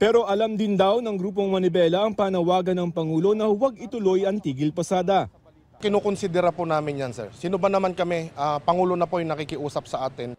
Pero alam din daw ng grupong Manibela ang panawagan ng Pangulo na huwag ituloy ang tigil pasada. Kinukonsidera po namin yan, sir. Sino ba naman kami? Uh, Pangulo na po yung nakikiusap sa atin.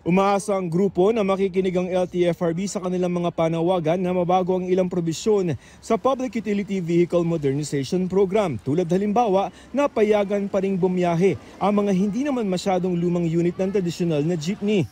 Umaasa ang grupo na makikinig ang LTFRB sa kanilang mga panawagan na mabago ang ilang probisyon sa Public Utility Vehicle Modernization Program. Tulad halimbawa na payagan pa ring bumiyahe ang mga hindi naman masyadong lumang unit ng tradisyonal na jeepney.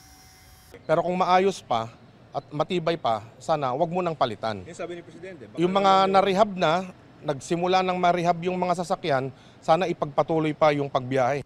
Pero kung maayos pa at matibay pa, sana wag mo nang palitan. Yung sabi ni Presidente, yung mga na-rehab na, nagsimula ng ma-rehab yung mga sasakyan, sana ipagpatuloy pa yung pagbiyahe.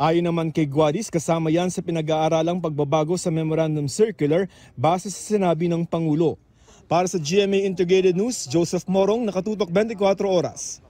Ayon naman kay Guadis, kasama yan sa pinag-aaralang pagbabago sa Memorandum Circular base sa sinabi ng Pangulo. Para sa GMA Integrated News, Joseph Morong, nakatutok 24 oras.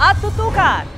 At tutukan,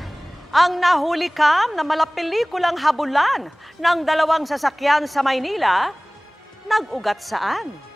ang nahuli kam na malapelikulang habulan ng dalawang sasakyan sa Maynila, nag-ugat saan?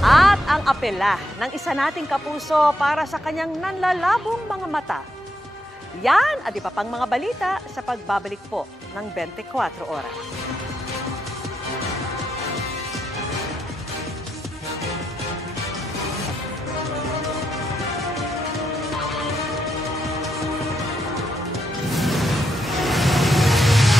At ang apela ng isa nating kapuso para sa kanyang nanlalabong mga mata. Yan at iba pang mga balita sa pagbabalik po ng 24 oras.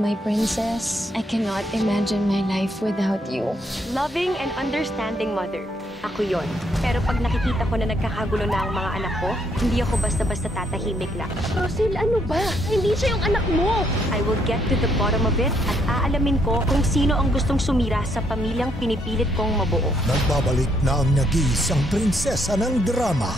My princess. I cannot imagine my life without you. Loving and understanding mother. Ako yon. Pero pag nakikita ko na nagkakagulo na ang mga anak ko, hindi ako basta-basta tatahimik lang. Rosil, ano ba? Hindi siya yung anak mo! I will get to the bottom of it at aalamin ko kung sino ang gustong sumira sa pamilyang pinipilit kong mabuo. Nagbabalik na ang nag-iisang prinsesa ng drama,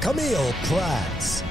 Camille Prats.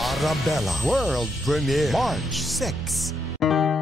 Arabella World Premiere March 6.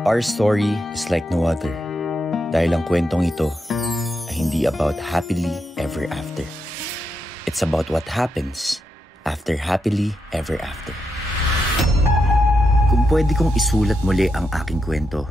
Our story is like no other. Dahil ang kwentong ito ay hindi about happily ever after. It's about what happens after happily ever after. Kung pwede kong isulat muli ang aking kwento,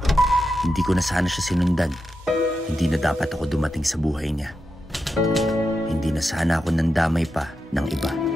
hindi ko na sana siya sinundan. Hindi na dapat ako dumating sa buhay niya. Hindi na sana ako nandamay pa ng iba.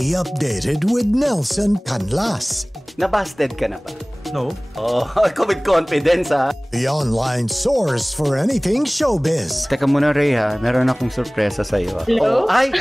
Stay updated with Nelson Canlas. Nabasted ka na ba? No. Oh, ako with confidence ha. The online source for anything showbiz. Teka muna Ray ha, meron akong sorpresa sa iyo. Hello? Oh, ay!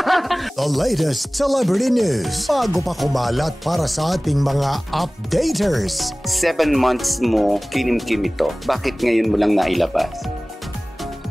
The latest celebrity news. Bago pa kumalat para sa ating mga updaters. Seven months mo kinim-kim ito. Bakit ngayon mo lang nailabas?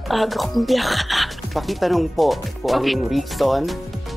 Aga kong biyak. Pakitanong po kung ang reason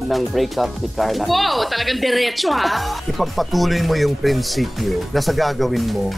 ng breakup ni Carla. Wow, talagang diretso ha. ipagpatuloy mo yung prinsipyo na sa gagawin mo,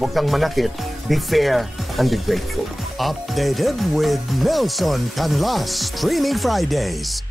huwag kang manakit, be fair, and be grateful. Updated with Nelson Canlas. Streaming Fridays.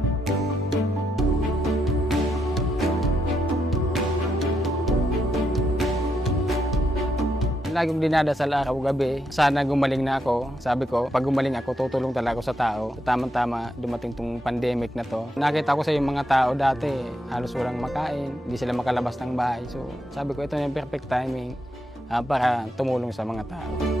Lagi kong dinadasal araw-gabi. Sana gumaling na ako. Sabi ko, pag gumaling ako, tutulong talaga ako sa tao. Tamang-tama, dumating tong pandemic na to. Nakita ko sa yung mga tao dati, halos walang makain, hindi sila makalabas ng bahay. So, sabi ko, ito yung perfect timing ah, para tumulong sa mga tao.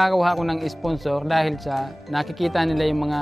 Nakakakuha ko ng sponsor dahil sa nakikita nila yung mga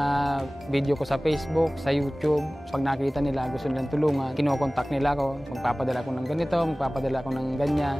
video ko sa Facebook, sa YouTube. Pag nakita nila gusto nilang tulungan, kinokontak nila ako. Magpapadala ko ng ganito, magpapadala ko ng ganyan.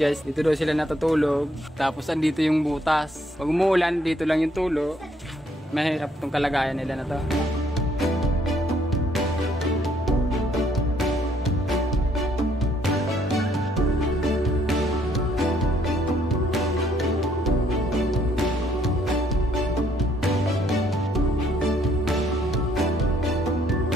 Guys, dito daw sila natutulog. Tapos andito yung butas. Pag umuulan, dito lang yung tulo. Mahirap tong kalagayan nila na to.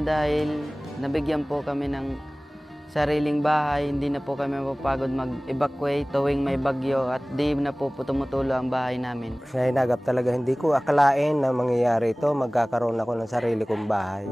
Kami dahil nabigyan po kami ng sariling bahay. Hindi na po kami mapapagod mag-evacuate tuwing may bagyo at di na po po tumutulo ang bahay namin. Sa hinagap talaga hindi ko akalain na mangyayari ito. Magkakaroon ako ng sarili kong bahay.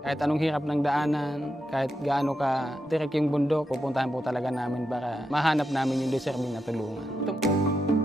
Kahit anong hirap ng daanan, kahit gaano ka tirik yung bundok, pupuntahan po talaga namin para mahanap namin yung deserving na tulungan. initial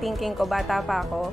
thinking ko, bata pa ako,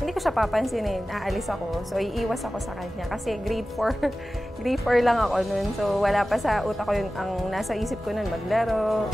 hindi ko siya papansinin, aalis ako. So, iiwas ako sa kanya. Kasi grade 4, grade 4 lang ako nun. So, wala pa sa utak ko yun. Ang nasa isip ko nun, maglaro.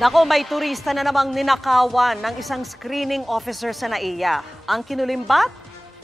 Nako, may turista na namang ninakawan ng isang screening officer sa NAIA. Ang kinulimbat?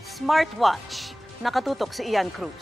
Smartwatch. Nakatutok si Ian Cruz.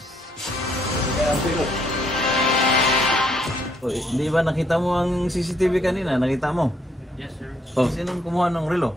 Uy, di ba nakita mo ang CCTV kanina? Nakita mo? Yes, sir. Oh, sinong kumuha ng relo?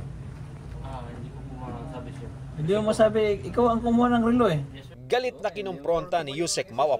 Ah, hindi ko po masabi, sir. Hindi mo masabi, ikaw ang kumuha ng relo eh. Galit na kinumpronta ni Yusek Mawa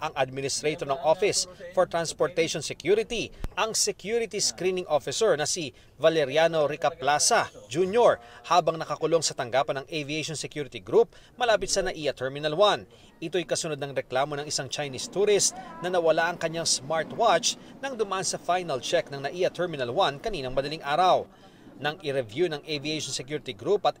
ang administrator ng Office for Transportation Security, ang security screening officer na si Valeriano Rica Plaza Jr. habang nakakulong sa tanggapan ng Aviation Security Group malapit sa NAIA Terminal 1. Ito'y kasunod ng reklamo ng isang Chinese tourist na nawala ang kanyang smartwatch nang dumaan sa final check ng NAIA Terminal 1 kaninang madaling araw. Nang i-review ng Aviation Security Group at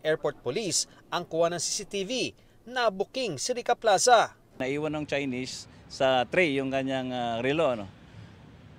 Airport Police ang kuha ng CCTV, na booking si Rica Plaza. Naiwan ng Chinese sa tray yung kanyang ah, relo ano.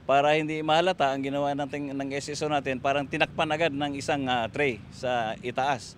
Para hindi mahalata ang ginawa natin ng SSO natin, parang tinakpan agad ng isang ah, tray sa itaas.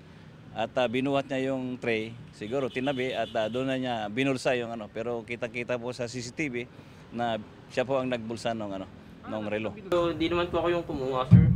At ah, binuhat niya yung tray, siguro tinabi at ah, doon na niya binulsa yung ano. Pero kita-kita po sa CCTV na siya po ang nagbulsa ng ano, ng relo. So, di naman po ako yung kumuha, sir.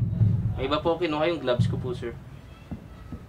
May iba po kinuha yung gloves ko po, sir.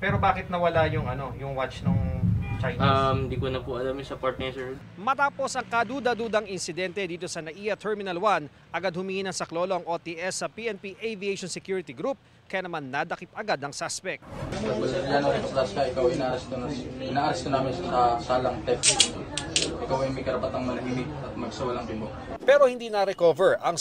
Pero bakit nawala yung ano, yung watch nung Chinese? Um, di ko na po alam yung sa part niya, sir. Matapos ang kaduda-dudang insidente dito sa NAIA Terminal 1, agad humingi ng saklolo ang OTS sa PNP Aviation Security Group kaya naman nadakip agad ang suspect. January slash ka, ikaw inaaresto na, inaaresto namin sa salang theft. Ikaw ay may karapatang manahimik at magsawalang kibo. Pero hindi na-recover ang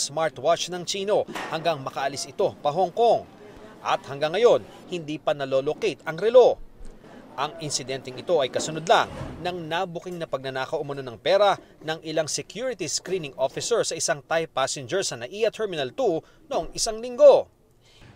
smartwatch ng Chino hanggang makaalis ito pa Hong Kong. At hanggang ngayon, hindi pa nalolocate ang relo. Ang insidenteng ito ay kasunod lang ng nabuking na pagnanakaw umano ng pera ng ilang security screening officer sa isang Thai passenger sa NAIA Terminal 2 noong isang linggo.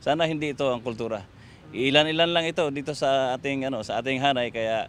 Sana hindi ito ang kultura. Ilan-ilan lang ito dito sa ating ano, sa ating hanay kaya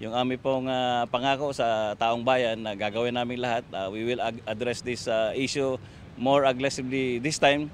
yung aming pong ah, pangako sa taong bayan na gagawin namin lahat, ah, we will ag- address this ah, issue more aggressively this time.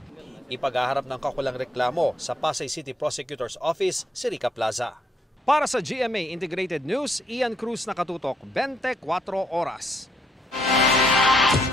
Ipagaharap ng kakulang reklamo sa Pasay City Prosecutor's Office, si Rica Plaza. Para sa GMA Integrated News, Ian Cruz nakatutok, 24 oras.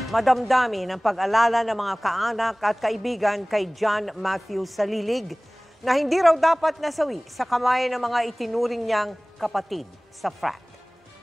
Madamdami ng pag-alala ng mga kaanak at kaibigan kay John Matthew Salilig na hindi raw dapat nasawi sa kamay ng mga itinuring niyang kapatid sa frat.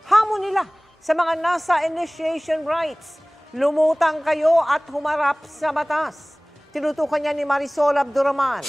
Hamon nila sa mga nasa initiation rights. Lumutang kayo at humarap sa batas. Tinutukan niya ni Marisol Abduraman.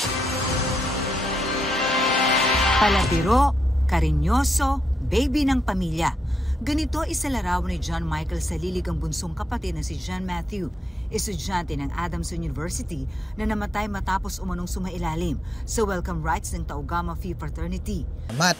Palabiro, karinyoso, baby ng pamilya. Ganito isalarawan ni John Michael Salilig ang bunsong kapatid na si John Matthew, estudyante ng Adams University na namatay matapos umanong sumailalim sa welcome rites ng Tau Gamma Phi Fraternity. Matt,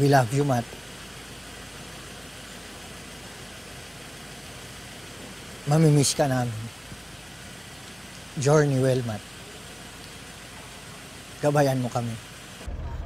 we love you, Matt. Mamimiss ka namin. Journey well, Matt. Gabayan mo kami.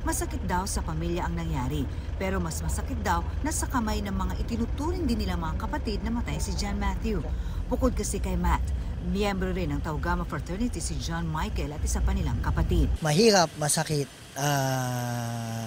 Masakit daw sa pamilya ang nangyari, pero mas masakit daw na sa kamay ng mga itinuturing din nila mga kapatid na matay si John Matthew. Bukod kasi kay Matt, miyembro rin ng Tau Gamma Fraternity si John Michael at isa pa nilang kapatid. Mahirap, masakit, ah,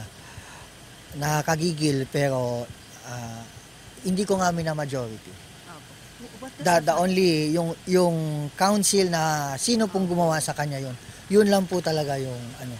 nakakagigil, pero ah, hindi ko nga na majority. The, the only, yung, yung council na sino pong gumawa sa kanya yun, yun lang po talaga yung ano,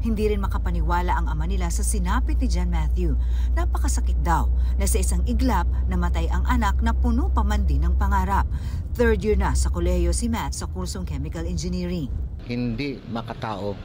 Hindi rin makapaniwala ang ama nila sa sinapit ni John Matthew. Napakasakit daw na sa isang iglap namatay ang anak na puno pa man din ng pangarap. Third year na sa kolehiyo si Matt sa kursong Chemical Engineering. Hindi makatao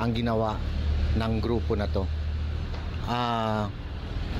ang ginawa ng grupo na to. Ah,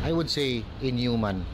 I would say inhuman.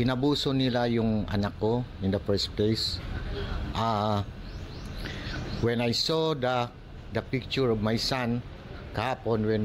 Inabuso nila yung anak ko in the first place. Ah, when I saw the the picture of my son kahapon when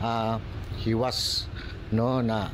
ah, he was no na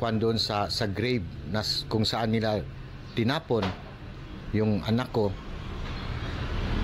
kwan doon sa sa grave na kung saan nila tinapon yung anak ko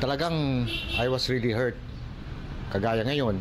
talagang I was really hurt kagaya ngayon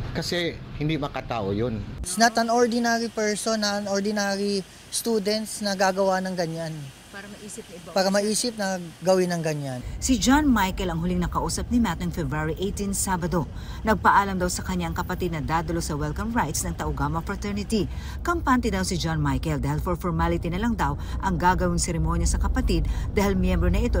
Kasi hindi makatao yun. It's not an ordinary person, an ordinary students na gagawa ng ganyan. Para maisip na iba. Para maisip na gawin ng ganyan. Si John Michael ang huling nakausap ni Matt noong February 18, Sabado. Nagpaalam daw sa kanyang kapatid na dadalo sa welcome rites ng Taugama Fraternity. Kampante daw si John Michael dahil for formality na lang daw ang gagawing seremonya sa kapatid dahil miyembro na ito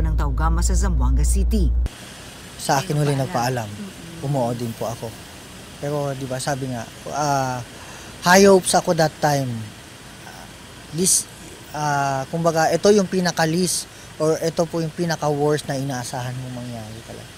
ng Taugama sa Zamboanga City. Sa akin huli nagpaalam. Umuo din po ako. Pero di ba sabi nga, ah, high hopes ako that time. This, ah, kumbaga, ito yung pinaka-least or ito po yung pinaka-worst na inaasahan mong mangyari talaga.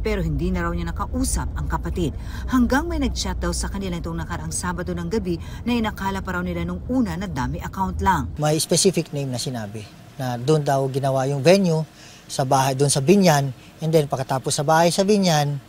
Pero hindi na raw niya nakausap ang kapatid hanggang may nag-chat daw sa kanila itong nakaraang Sabado ng gabi na inakala pa raw nila nung una na dami account lang. May specific name na sinabi na doon daw ginawa yung venue sa bahay doon sa Binyan and then pagkatapos sa bahay sa Binyan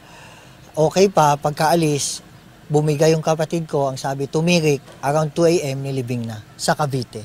okay pa pagkaalis bumigay yung kapatid ko ang sabi tumirik around 2 a.m. nilibing na sa Cavite.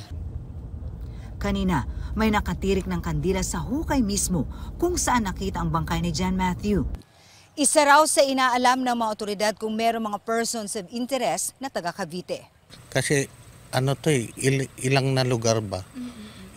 Kanina, may nakatirik ng kandila sa hukay mismo kung saan nakita ang bangkay ni John Matthew. Isa raw sa inaalam ng mga otoridad kung merong mga persons of interest na taga Cavite. Kasi ano to eh, il- ilang na lugar ba?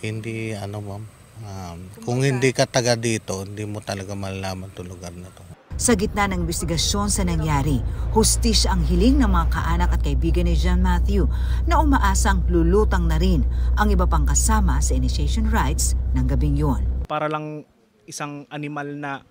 Hindi ano ma'am. Um, kung hindi ka taga dito, hindi mo talaga malalaman to lugar na to. Sa gitna ng investigasyon sa nangyari, hustis ang hiling ng mga kaanak at kaibigan ni John Matthew na umaasang lulutang na rin ang iba pang kasama sa initiation rites ng gabing yun. Para lang isang animal na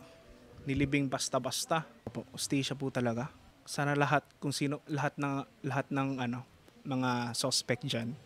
nilibing basta-basta. Po, Hostisya po talaga. Sana lahat kung sino lahat ng lahat ng ano mga suspect diyan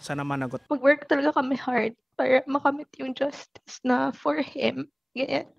sana managot. Mag-work talaga kami hard para makamit yung justice na for him. Ganyan.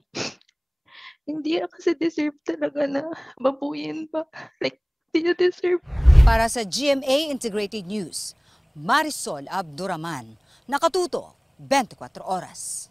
Hindi niya kasi deserve talaga na babuyin pa. Like, hindi niya deserve. Para sa GMA Integrated News, Marisol Abduraman, nakatuto 24 oras.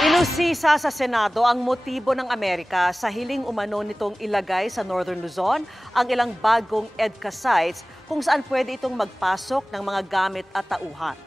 Inusisa sa Senado ang motibo ng Amerika sa hiling umano nitong ilagay sa Northern Luzon ang ilang bagong EDCA sites kung saan pwede itong magpasok ng mga gamit at tauhan.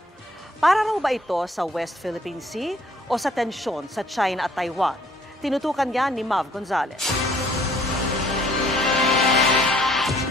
Para raw ba ito sa West Philippine Sea o sa tensyon sa China at Taiwan? Tinutukan yan ni Mav Gonzalez.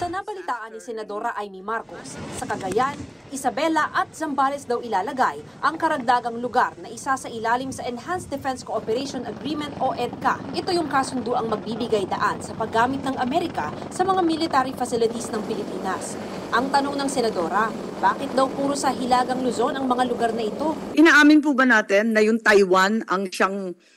Sa nabalitaan ni Senadora Amy Marcos, sa Cagayan, Isabela at Zambales daw ilalagay ang karagdagang lugar na isa sa ilalim sa Enhanced Defense Cooperation Agreement o EDCA. Ito yung kasunduang magbibigay daan sa paggamit ng Amerika sa mga military facilities ng Pilipinas. Ang tanong ng Senadora, bakit daw puro sa Hilagang Luzon ang mga lugar na ito? Inaamin po ba natin na yung Taiwan ang siyang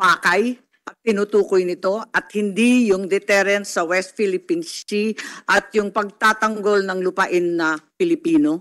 pakay tinutukoy nito at hindi yung deterrence sa West Philippine Sea at yung pagtatanggol ng lupain na Pilipino?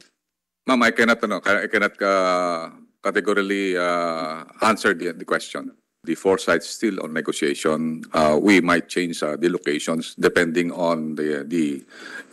Ma'am, I cannot, ano, I cannot uh, categorically uh, answer the, the question. The four sites still on negotiation. Uh, we might change uh, the locations depending on the the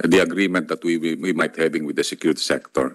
the agreement that we, we we might having with the security sector.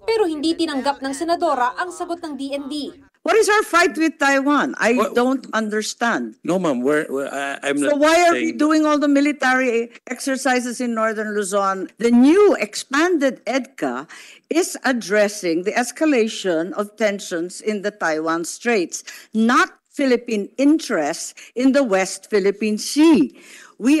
Pero hindi tinanggap ng Senadora ang sagot ng DND. What is our fight with Taiwan? I don't understand. No, ma'am. We're, we're, I- I'm So not why are we saying- doing all the military exercises in northern Luzon? The new expanded EDCA is addressing the escalation of tensions in the Taiwan Straits, not Philippine interests in the West Philippine Sea. We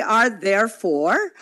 are therefore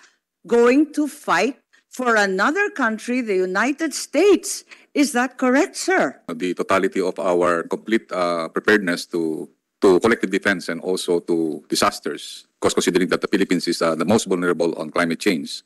going to fight for another country, the United States. Is that correct, sir? The totality of our complete uh, preparedness to to collective defense and also to disasters. Because considering that the Philippines is uh, the most vulnerable on climate change,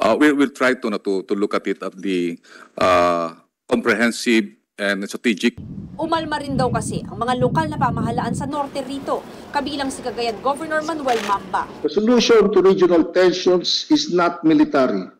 uh, we will try to, to to look at it at the uh, comprehensive and strategic Umalma rin daw kasi ang mga lokal na pamahalaan sa norte rito, kabilang si Cagayan Governor Manuel Mamba. The solution to regional tensions is not military.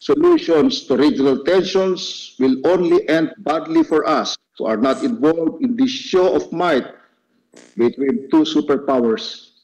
Solutions to regional tensions will only end badly for us who are not involved in this show of might between two superpowers.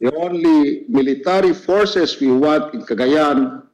The only military forces we want in Cagayan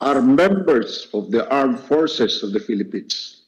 are members of the armed forces of the Philippines.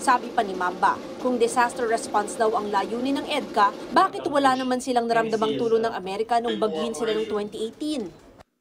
Sabi pa ni Mamba, kung disaster response daw ang layunin ng EDCA, bakit wala naman silang naramdamang tulong ng Amerika nung baghin sila noong 2018?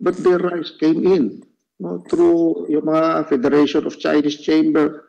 But their rights came in no, through yung mga Federation of Chinese Chamber.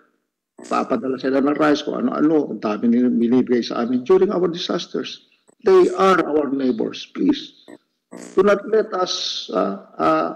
Papadala sila ng rights kung ano-ano. Ang dami nila binibigay sa amin during our disasters. They are our neighbors. Please, do not let us uh, uh,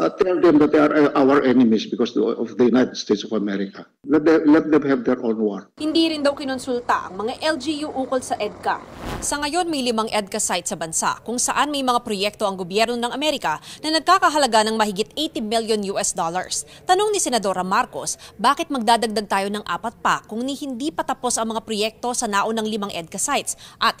uh, tell them that they are uh, our enemies because of the United States of America. Let them, let them have their own war. Hindi rin daw kinonsulta ang mga LGU ukol sa EDCA. Sa ngayon may limang EDCA site sa bansa kung saan may mga proyekto ang gobyerno ng Amerika na nagkakahalaga ng mahigit 80 million US dollars. Tanong ni Senadora Marcos, bakit magdadagdag tayo ng apat pa kung ni hindi pa tapos ang mga proyekto sa naunang limang EDCA sites at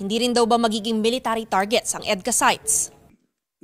hindi rin daw ba magiging military targets ang EDCA sites?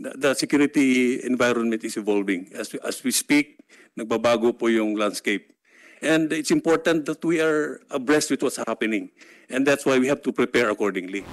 The, the security environment is evolving. As, we- as we speak, nagbabago po yung landscape. And it's important that we are abreast with what's happening. And that's why we have to prepare accordingly.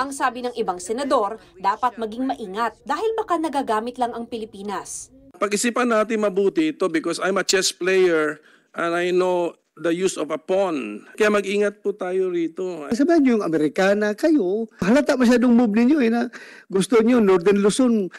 Ang sabi ng ibang senador, dapat maging maingat dahil baka nagagamit lang ang Pilipinas. Pag-isipan natin mabuti ito because I'm a chess player and I know the use of a pawn. Kaya mag-ingat po tayo rito. Sabihan niyo yung Amerikana, kayo, halata masyadong move ninyo eh, na gusto niyo Northern Luzon,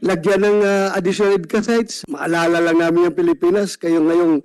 lagyan ng uh, additional EDCA sites. Maalala lang namin yung Pilipinas, kayo ngayong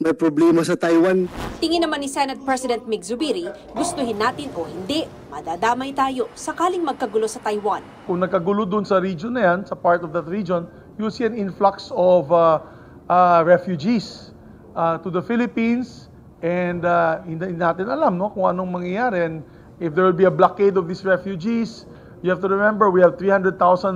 may problema sa Taiwan. Tingin naman ni Senate President Mig Zubiri, gustuhin natin o hindi, madadamay tayo sakaling magkagulo sa Taiwan. Kung nagkagulo dun sa region na yan, sa part of that region, you'll see an influx of uh, uh, refugees uh, to the Philippines and uh, hindi, natin alam no, kung anong mangyayari. And if there will be a blockade of these refugees, you have to remember we have 300,000,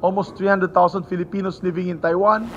almost 300,000 Filipinos living in Taiwan.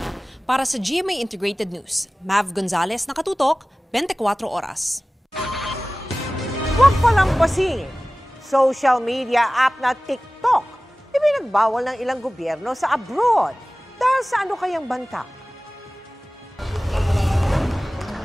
Para sa GMA Integrated News, Mav Gonzalez, nakatutok, 24 oras. Huwag palampasin. Social media app na TikTok. Ibinagbawal ng ilang gobyerno sa abroad. Dahil sa ano kayang banta?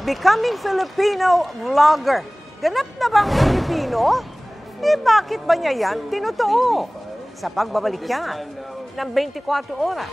Becoming Filipino vlogger. Ganap na bang Filipino? Eh bakit ba niya yan tinutuo? Sa pagbabalik yan ng 24 oras.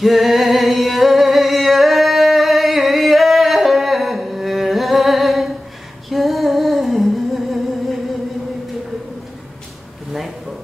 Yeah, yeah,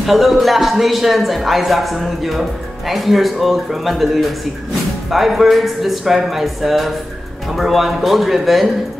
Hello Clash Nations, I'm Isaac Samudio, 19 years old from Mandaluyong City. Five words to describe myself. Number one, gold ribbon.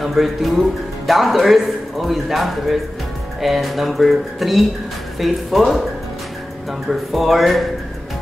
Number two, down to earth, always down to earth. And number three, faithful. Number four,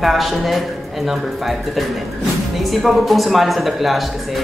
passionate. And number five, determined. Naisipan ko pong sumali sa The Clash kasi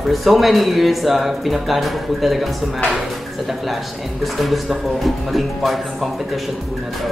for so many years, uh, pinaplano ko po talagang sumali sa The Clash and gustong gusto ko maging part ng competition po na to.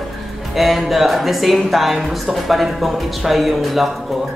And uh, at the same time, gusto ko pa rin pong i-try yung luck ko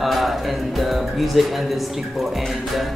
uh, in the music industry po and uh,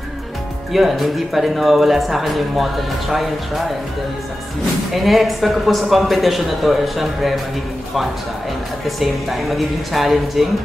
yun, hindi pa rin nawawala sa akin yung motto na try and try until you succeed. And I-expect ko po sa competition na to, eh, syempre, magiging fun siya. And at the same time, magiging challenging.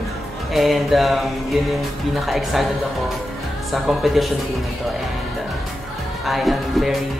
And um, yun yung pinaka-excited ako sa competition po na. And uh, I am very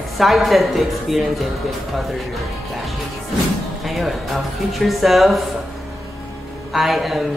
excited to experience it with other clashes. Ayun, uh, future self, I am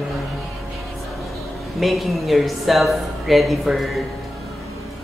making yourself ready for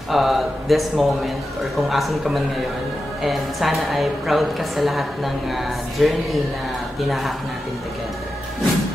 uh, this moment or kung asan ka man ngayon. And sana ay proud ka sa lahat ng uh, journey na tinahak natin together.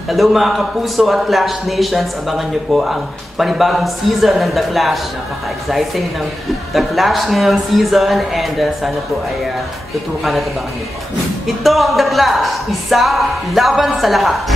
Hello mga kapuso at Clash Nations! Abangan nyo po ang panibagong season ng The Clash. Napaka-exciting ng The Clash ngayong season and uh, sana po ay uh, tutukan at abangan nyo po. Ito ang The Clash! Isa laban sa lahat!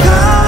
Just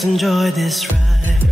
let's enjoy this ride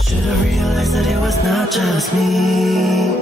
Should've realized that it was not just me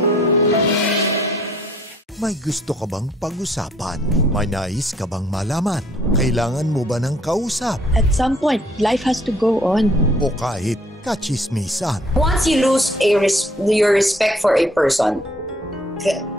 May gusto ka bang pag-usapan? May nais ka bang malaman? Kailangan mo ba ng kausap? At some point, life has to go on. O kahit kachismisan? Once you lose a res- your respect for a person,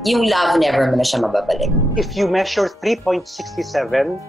yung love never mo na siya mababalik. If you measure 3.67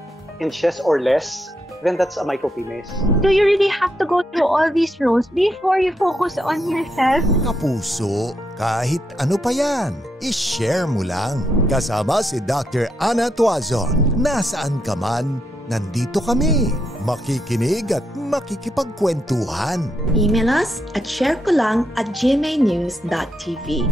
inches or less, then that's a micropenis. Do you really have to go through all these roles before you focus on yourself? Kapuso, kahit ano pa yan, ishare mo lang. Kasama si Dr. Ana Tuazon. Nasaan ka man, nandito kami. Makikinig at makikipagkwentuhan. Email us at sharekolang at gmanews.tv.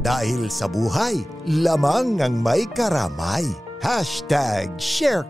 Dahil sa buhay, lamang ang may karamay. Hashtag share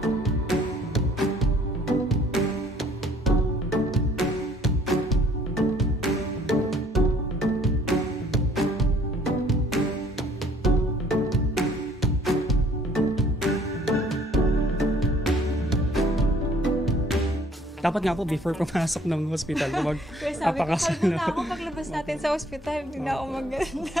Dapat nga po before pumasok ng hospital, mag kalma na na ako paglabas natin sa ospital, hindi na ako maganda.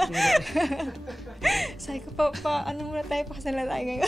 sabi ko, pa, pa, ano muna tayo, pakasal na tayo ngayon.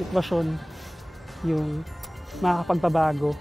Sitwasyon yung makakapagbabago.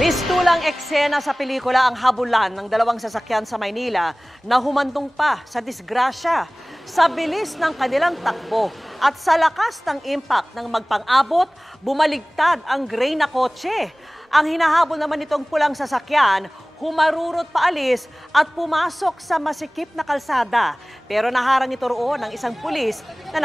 Mistulang eksena sa pelikula ang habulan ng dalawang sasakyan sa Maynila na humantong pa sa disgrasya sa bilis ng kanilang takbo at sa lakas ng impact ng magpang-abot, bumaligtad ang gray na kotse. Ang hinahabol naman nitong pulang sasakyan, humarurot paalis at pumasok sa masikip na kalsada. Pero naharang ito roon ng isang pulis na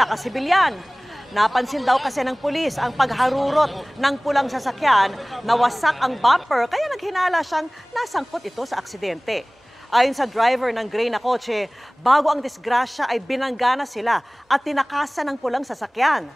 nakasibilyan. Napansin daw kasi ng pulis ang pagharurot ng pulang sasakyan na wasak ang bumper kaya naghinala siyang nasangkot ito sa aksidente. Ayon sa driver ng gray na kotse, bago ang disgrasya ay binanggana sila at tinakasan ng pulang sasakyan.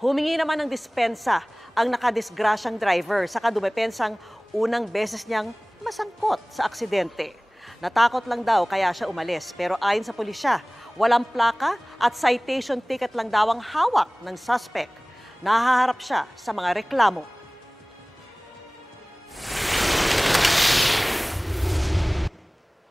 Humingi naman ng dispensa ang nakadisgrasyang driver sa kadumepensang unang beses niyang masangkot sa aksidente. Natakot lang daw kaya siya umalis pero ayon sa pulisya, walang plaka at citation ticket lang daw ang hawak ng suspect. Nahaharap siya sa mga reklamo.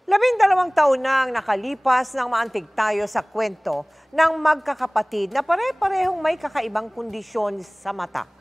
Labing dalawang taon na ang nakalipas nang maantig tayo sa kwento ng magkakapatid na pare-parehong may kakaibang kondisyon sa mata.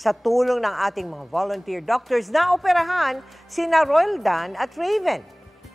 Sa tulong ng ating mga volunteer doctors na operahan sina Royal Dan at Raven.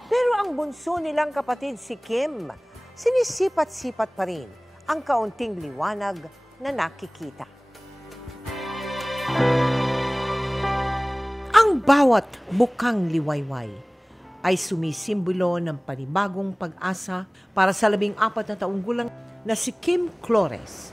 Pero ang bunso nilang kapatid si Kim, sinisipat-sipat pa rin ang kaunting liwanag na nakikita. Ang bawat bukang liwayway ay sumisimbolo ng panibagong pag-asa para sa labing apat na taong gulang na si Kim Flores.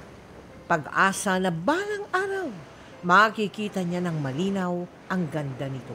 Pag-asa na balang araw, makikita niya ng malinaw ang ganda nito.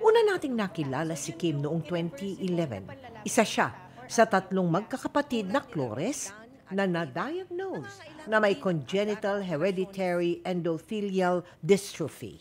Una nating nakilala si Kim noong 2011. Isa siya sa tatlong magkakapatid na Flores na na-diagnose na may congenital hereditary endothelial dystrophy.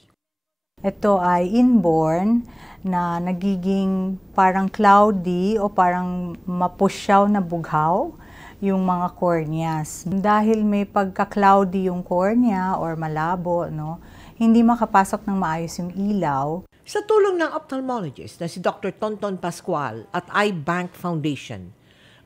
Ito ay inborn na nagiging parang cloudy o parang mapusyaw na bughaw yung mga corneas. Dahil may pagka-cloudy yung cornea or malabo, no, hindi makapasok ng maayos yung ilaw. Sa tulong ng ophthalmologist na si Dr. Tonton Pascual at iBank Foundation,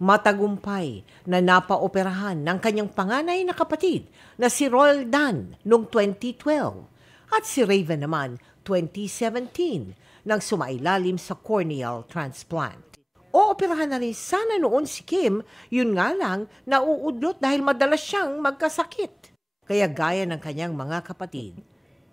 matagumpay na napaoperahan ng kanyang panganay na kapatid na si Royal Dan noong 2012 at si Raven naman 2017 nang sumailalim sa corneal transplant. Ooperahan na rin sana noon si Kim, yun nga lang nauudlot dahil madalas siyang magkasakit. Kaya gaya ng kanyang mga kapatid,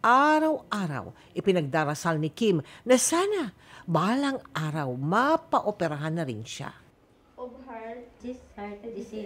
araw-araw ipinagdarasal ni Kim na sana balang araw mapaoperahan na rin siya.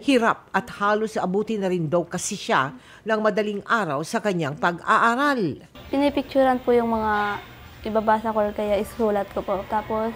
Hirap at halos abuti na rin daw kasi siya ng madaling araw sa kanyang pag-aaral. Pinipicturan po yung mga ibabasa ko kaya isulat ko po. Tapos,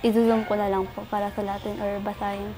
i-zoom ko na lang po para sulatin or basahin.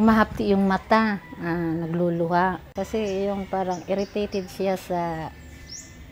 Mahapti yung mata, ah, nagluluha. Kasi yung parang irritated siya sa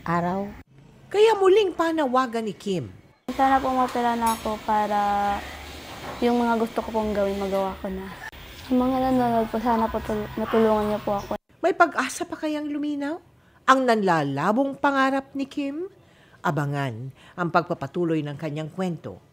araw. Kaya muling panawagan ni Kim. Sana po mapera na ako para yung mga gusto ko pong gawin, magawa ko na. Sa mga nanonood po, sana po tul- matulungan niyo po ako. May pag-asa pa kayang luminaw? Ang nanlalabong pangarap ni Kim? Abangan ang pagpapatuloy ng kanyang kwento.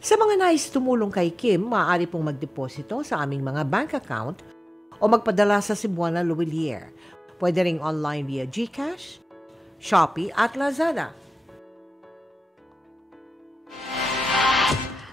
Sa mga nais tumulong kay Kim, maaari pong magdeposito sa aming mga bank account o magpadala sa Cebuana Luwilier. Pwede ring online via GCash, Shopee at Lazada.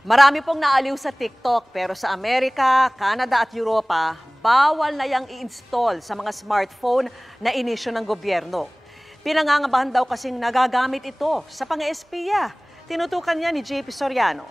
Marami pong naaliw sa TikTok pero sa Amerika, Canada at Europa, bawal na yang i-install sa mga smartphone na inisyo ng gobyerno. Pinangangabahan daw kasing nagagamit ito sa pang-espiya. Tinutukan niya ni JP Soriano.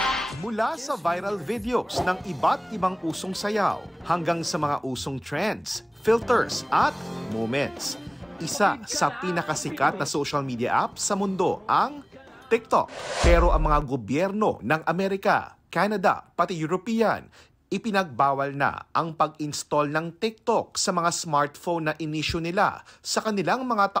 Mula sa viral videos ng iba't ibang usong sayaw hanggang sa mga usong trends, filters at moments. Isa sa pinakasikat na social media app sa mundo ang TikTok. Pero ang mga gobyerno ng Amerika, Canada, pati European, ipinagbawal na ang pag-install ng TikTok sa mga smartphone na inisyo nila sa kanilang mga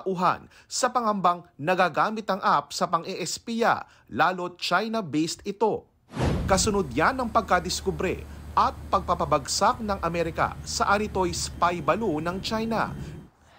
tauhan sa pangambang nagagamit ang app sa pang-eespiya, lalo China-based ito. Kasunod yan ng pagkadiskubre at pagpapabagsak ng Amerika sa anitoy spy balloon ng China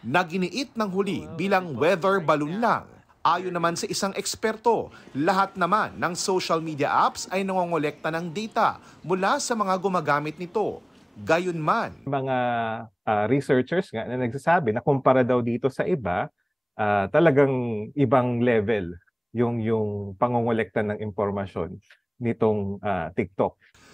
na giniit ng huli bilang weather balloon lang. Ayon naman sa isang eksperto, lahat naman ng social media apps ay nangongolekta ng data mula sa mga gumagamit nito. Gayunman, mga ah, researchers nga na nagsasabi na kumpara daw dito sa iba, ah, talagang ibang level yung yung pangongolekta ng impormasyon nitong ah, TikTok.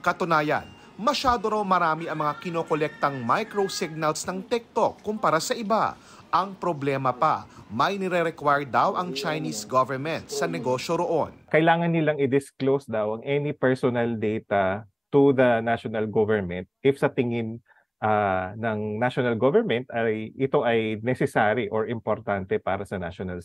Katunayan, masyado raw marami ang mga kinokolektang microsignals ng TikTok kumpara sa iba. Ang problema pa, may nire-require daw ang Chinese government sa negosyo roon. Kailangan nilang i-disclose daw ang any personal data to the national government if sa tingin ah, ng national government ay ito ay necessary or importante para sa national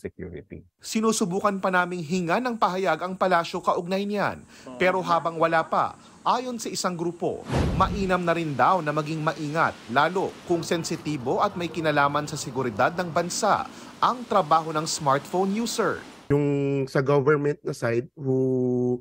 security. Sinusubukan pa naming hinga ng pahayag ang palasyo kaugnay niyan. Pero habang wala pa, ayon sa isang grupo, mainam na rin daw na maging maingat, lalo kung sensitibo at may kinalaman sa seguridad ng bansa ang trabaho ng smartphone user. yung sa government na side who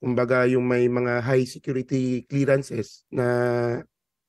kumbaga yung may mga high security clearances na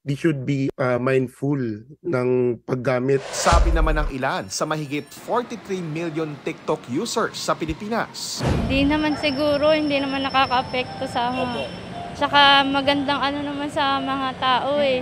they should be uh, mindful ng paggamit Sabi naman ng ilan sa mahigit 43 million TikTok users sa Pilipinas. Hindi naman siguro, hindi naman nakaka-apekto sa mga... Tsaka magandang ano naman sa mga tao eh.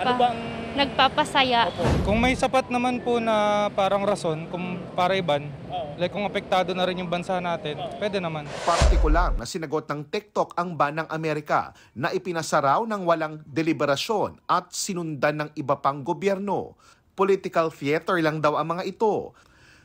Ano Pa- Nagpapasaya. Kung may sapat naman po na parang rason, kung para iban, like kung apektado na rin yung bansa natin, pwede naman. Partikular na sinagot ng TikTok ang ban ng Amerika na ipinasaraw ng walang deliberasyon at sinundan ng iba pang gobyerno. Political theater lang daw ang mga ito.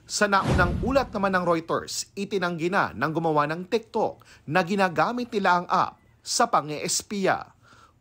Sa naunang ulat naman ng Reuters, itinanggi na ng gumawa ng TikTok na ginagamit nila ang app sa pang-eespiya.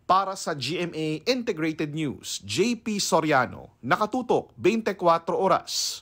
Para sa GMA Integrated News, JP Soriano, nakatutok 24 oras.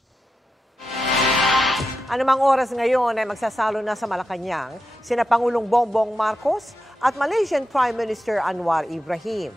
Anumang oras ngayon ay magsasalo na sa Malacanang sina Pangulong Bongbong Marcos at Malaysian Prime Minister Anwar Ibrahim.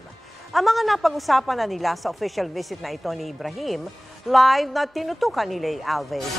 Ang mga napag-usapan na nila sa official visit na ito ni Ibrahim, live na tinutukan ni Lay Alves.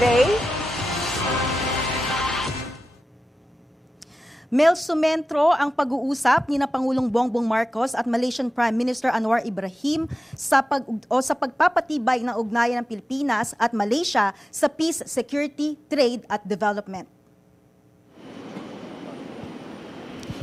Lay? Mel sumentro ang pag-uusap ni na Pangulong Bongbong Marcos at Malaysian Prime Minister Anwar Ibrahim sa pag o sa pagpapatibay ng ugnayan ng Pilipinas at Malaysia sa peace, security, trade at development.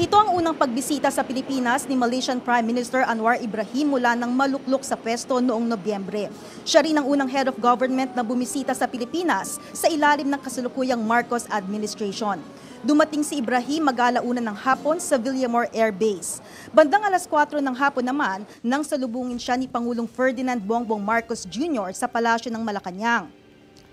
Ito ang unang pagbisita sa Pilipinas ni Malaysian Prime Minister Anwar Ibrahim mula nang maluklok sa pwesto noong Nobyembre. Siya rin ang unang head of government na bumisita sa Pilipinas sa ilalim ng kasalukuyang Marcos administration. Dumating si Ibrahim mag-alauna ng hapon sa Villamor Air Base. Bandang alas 4 ng hapon naman, nang salubungin siya ni Pangulong Ferdinand Bongbong Marcos Jr. sa palasyo ng Malacanang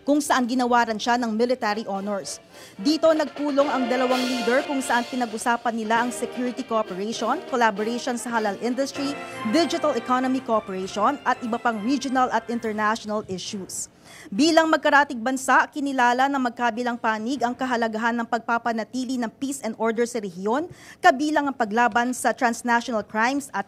kung saan ginawaran siya ng military honors. Dito nagpulong ang dalawang leader kung saan pinag-usapan nila ang security cooperation, collaboration sa halal industry, digital economy cooperation at iba pang regional at international issues. Bilang magkaratig bansa, kinilala ng magkabilang panig ang kahalagahan ng pagpapanatili ng peace and order sa rehiyon, kabilang ang paglaban sa transnational crimes at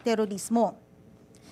terorismo.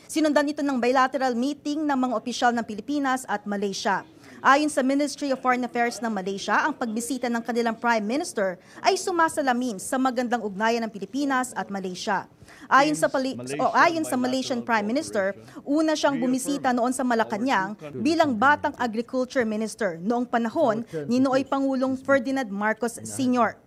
Sinundan ito ng bilateral meeting ng mga opisyal ng Pilipinas at Malaysia. Ayon sa Ministry of Foreign Affairs ng Malaysia, ang pagbisita ng kanilang Prime Minister ay sumasalamin sa magandang ugnayan ng Pilipinas at Malaysia. Ayon sa, Pali- o, ayon sa Malaysian Prime Minister, una siyang bumisita noon sa Malacanang bilang batang agriculture minister noong panahon ni Nooy Pangulong Ferdinand Marcos Sr.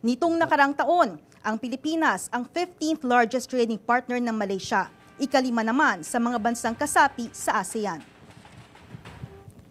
Nitong nakarang taon, ang Pilipinas ang 15th largest trading partner ng Malaysia, ikalima naman sa mga bansang kasapi sa ASEAN.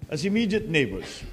As immediate neighbors,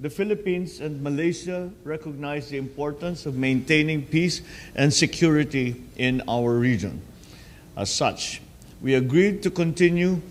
the Philippines and Malaysia recognize the importance of maintaining peace and security in our region. As such, we agreed to continue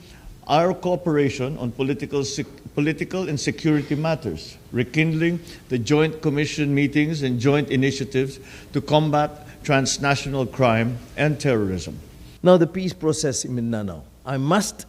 our cooperation on political, political and security matters, rekindling the joint commission meetings and joint initiatives to combat transnational crime and terrorism. Now, the peace process in Mindanao. I must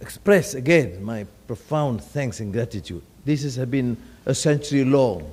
express again my profound thanks and gratitude. This has been a century long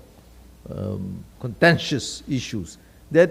um, contentious issues that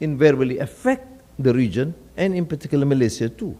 invariably affect the region and in particular Malaysia too.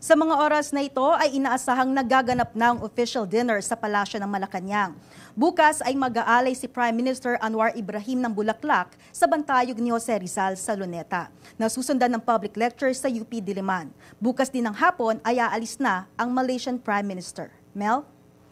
Sa mga oras na ito ay inaasahang nagaganap na ang official dinner sa Palasyo ng Malacanang. Bukas ay mag-aalay si Prime Minister Anwar Ibrahim ng Bulaklak sa bantayog ni Jose Rizal sa Luneta. Nasusundan ng public lecture sa UP Diliman. Bukas din ng hapon ay aalis na ang Malaysian Prime Minister. Mel?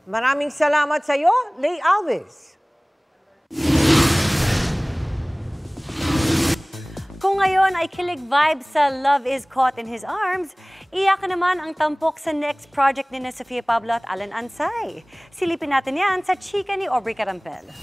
Maraming salamat sa iyo, Lay Alves. Kung ngayon ay kilig vibe sa Love is Caught in His Arms, iyak naman ang tampok sa next project ni na Sofia Pablo at Alan Ansay. Silipin natin yan sa chika ni Aubrey Carampel.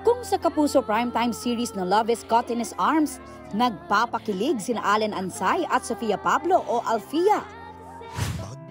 Kung sa Kapuso Primetime series na Love is Caught in His Arms, nagpapakilig sina Allen Ansay at Sofia Pablo o Alfia.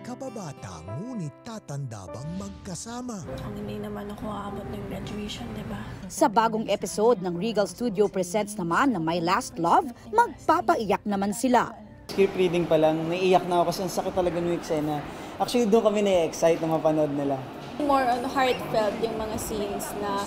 Kababata ngunit tatanda bang magkasama? Kung hindi naman ako aabot ng graduation, di ba? Sa bagong episode ng Regal Studio Presents naman na My Last Love, magpapaiyak naman sila. Script reading pa lang, naiiyak na ako kasi ang sakit talaga ng eksena. Actually, doon kami na-excite na mapanood nila. More on heartfelt yung mga scenes na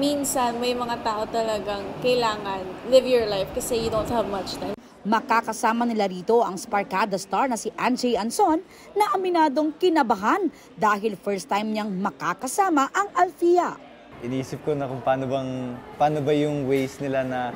minsan may mga tao talagang kailangan live your life kasi you don't have much time. Makakasama nila rito ang Sparkada star na si Anjay Anson na aminadong kinabahan dahil first time niyang makakasama ang Alfia. Iniisip ko na kung paano bang paano ba yung ways nila na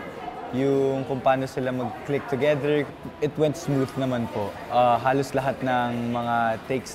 yung kung paano sila mag-click together. It went smooth naman po. Uh, halos lahat ng mga takes.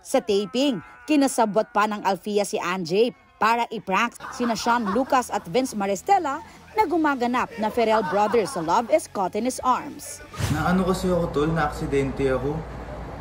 Sa taping, kinasabot pa ng Alfia si Anjay para i-prank sina Sean Lucas at Vince Maristella na gumaganap na Ferrell Brothers sa Love is Caught in His Arms. Na ano kasi ako tol, na aksidente ako.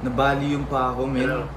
Nabali yung pa ako, men.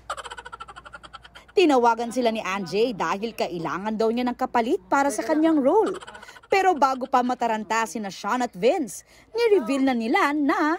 Tinawagan sila ni Anjay dahil kailangan daw niya ng kapalit para sa kanyang role. Pero bago pa mataranta sina Sean at Vince, ni-reveal na nila na...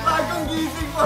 Bagong gising po!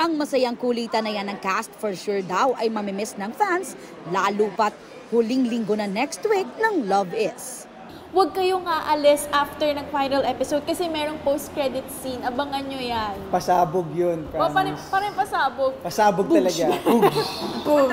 Ang masayang kulitan na yan ng cast for sure daw ay mamimiss ng fans, lalo pat huling linggo na next week ng Love Is. Huwag kayong aalis after ng final episode kasi merong post-credit scene. Abangan nyo yan. Pasabog yun, O, parang, promise. parang pasabog. Pasabog talaga. Boom.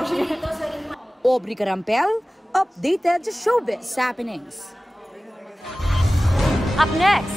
Aubrey Carampel, updated sa showbiz happenings. Up next,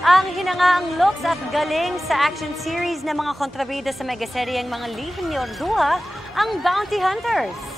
ang hinangaang looks at galing sa action series ng mga kontrabida sa megaseryeng mga lihim ni Ordua, ang Bounty Hunters.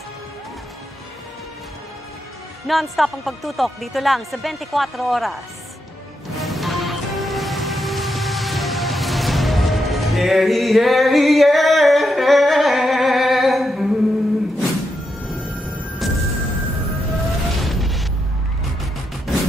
Non-stop ang pagtutok dito lang sa 24 oras. Yeah, yeah, yeah.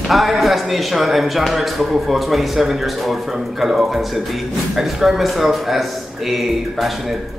Hi, Class Nation. I'm John Rex Bacufo, 27 years old from Caloocan City. I describe myself as a passionate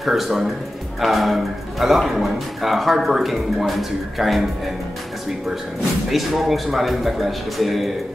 person, um, a lucky one, a hardworking one to kind and a sweet person. Naisip ko kung sumali ng The Clash kasi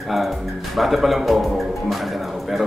um, bata pa lang po ako, kumakanta na ako. Pero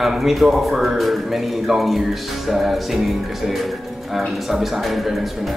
um, huminto ako for many long years sa singing kasi um, nasabi sa akin ng parents ko na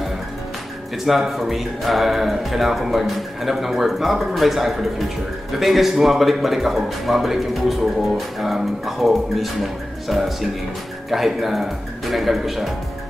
it's not for me. Uh, kailangan kong maghanap ng work na provide sa akin for the future. The thing is, bumabalik-balik ako. Bumabalik yung puso ko, um, ako mismo sa singing. Kahit na tinanggal ko siya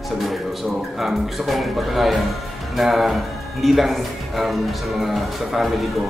sa buhay. So, um, gusto kong patunayan na hindi lang um, sa mga sa family ko,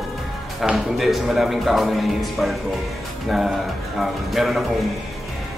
um, kundi sa maraming tao na nai-inspire ko na um, meron akong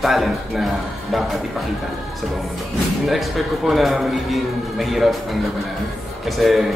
talent na dapat ipakita sa buong mundo. Na-expect ko po na magiging mahirap ang labanan kasi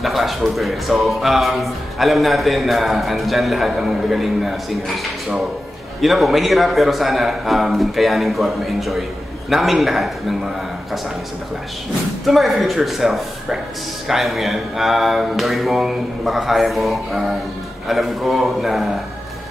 The Clash po to eh. So, um, alam natin na andyan lahat ang mga gagaling na singers. So, yun na po, mahirap pero sana um, kayanin ko at ma-enjoy naming lahat ng mga kasali sa The Clash. To my future self, Rex, kaya mo yan. Um, gawin mong makakaya mo. Um, alam ko na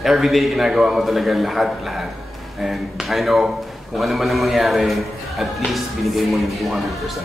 everyday ginagawa mo talaga lahat-lahat. And I know kung ano man ang mangyari, at least binigay mo yung 200%.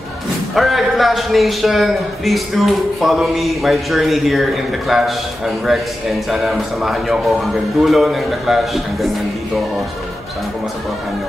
Alright, Clash Nation, please do follow me, my journey here in The Clash. I'm Rex and sana masamahan niyo ako hanggang dulo ng The Clash, hanggang nandito ako. So, sana po masuportahan niyo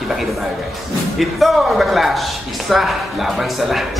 kita-kita tayo guys. Ito ang The Clash, isa laban sa lahat.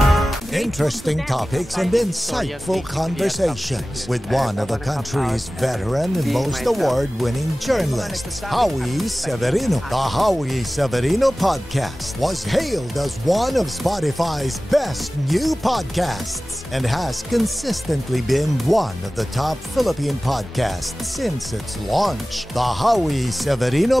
Interesting topics and insightful conversations with one of the country's veteran and most award-winning journalists, Howie Severino. The Howie Severino podcast was hailed as one of Spotify's best new podcasts and has consistently been one of the top Philippine podcasts since its launch. The Howie Severino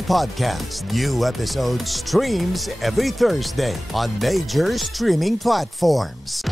podcast. New episode streams every Thursday on major streaming platforms.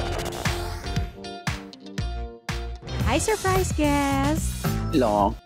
Hi, surprise guest! Long.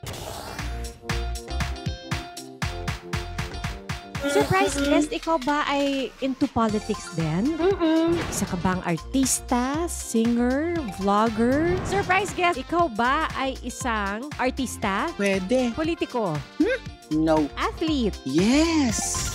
Surprise guest, ikaw ba ay into politics din? Mm-mm. Isa ka bang artista, singer, vlogger? Surprise guest, ikaw ba ay isang artista? Pwede. Politiko? No. Athlete? Yes!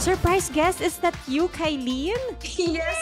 Surprise guest, is that you, Kylene? Yes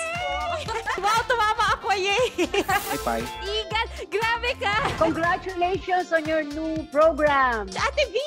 wow, tumama ako, yay! Bye. Igan, grabe ka! Congratulations on your new program! Ate V!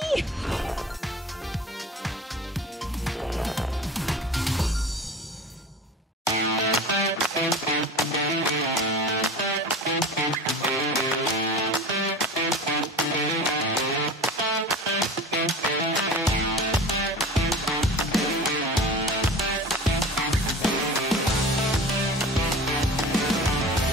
uh,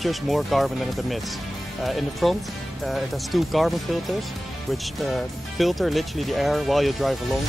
captures more carbon than it emits. Uh, in the front, uh, it has two carbon filters, which uh, filter literally the air while you drive along.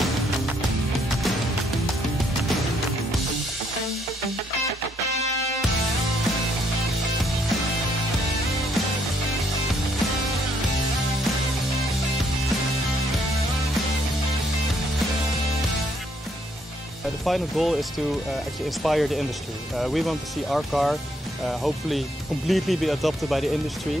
Final goal is to uh, actually inspire the industry. Uh, we want to see our car uh, hopefully completely be adopted by the industry.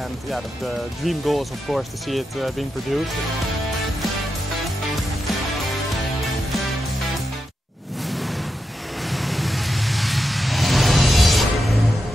And yeah, the, the dream goal is of course to see it being produced.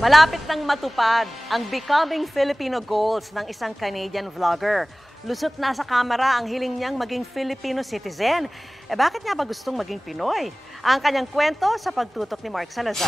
Malapit nang matupad ang Becoming Filipino Goals ng isang Canadian vlogger. Lusot na sa kamera ang hiling niyang maging Filipino citizen. Eh bakit nga ba gustong maging Pinoy? Ang kanyang kwento sa pagtutok ni Mark Salazar.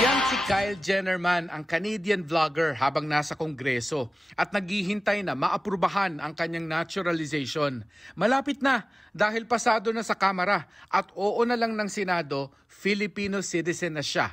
Yan si Kyle Jennerman, ang Canadian vlogger habang nasa kongreso at naghihintay na maaprubahan ang kanyang naturalization. Malapit na dahil pasado na sa kamera at oo na lang ng Senado, Filipino citizen na siya.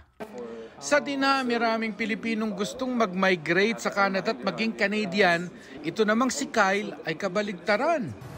Sa dinami-raming Pilipinong gustong mag-migrate sa Canada at maging Canadian, ito namang si Kyle ay kabaligtaran.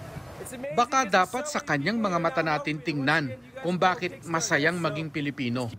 Baka dapat sa kanyang mga mata natin tingnan kung bakit masayang maging Pilipino.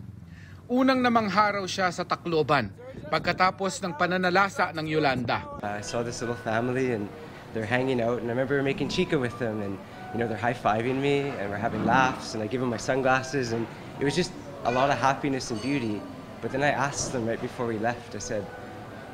Unang namang haraw siya sa Tacloban pagkatapos ng pananalasa ng Yolanda. I saw this little family and they're hanging out and I remember making chica with them and you know they're high-fiving me and we're having laughs and I give them my sunglasses and it was just a lot of happiness and beauty. But then I asked them right before we left, I said,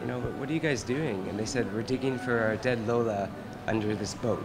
you know, what are you guys doing? And they said, we're digging for our dead Lola under this boat.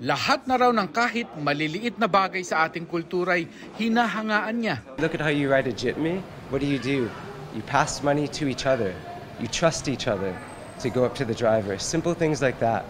Lahat na raw ng kahit maliliit na bagay sa ating kultura'y hinahangaan niya. Look at how you ride a jitney. What do you do? You pass money to each other. You trust each other to go up to the driver. Simple things like that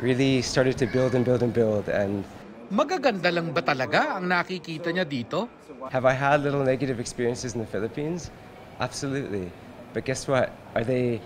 really started to build and build and build. And Magaganda lang ba talaga ang nakikita niya dito? have I had little negative experiences in the Philippines? Absolutely. But guess what? Are they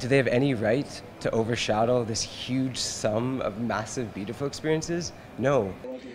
do they have any right to overshadow this huge sum of massive beautiful experiences? No.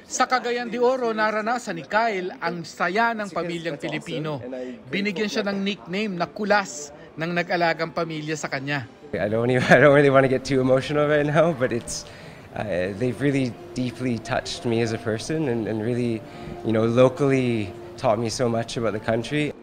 Sa Cagayan de Oro, naranasan ni Kyle ang saya ng pamilyang Pilipino. Binigyan siya ng nickname na Kulas ng nag-alagang pamilya sa kanya. I don't even, I don't really want to get too emotional right now, but it's uh, they've really deeply touched me as a person and, and really, you know, locally taught me so much about the country.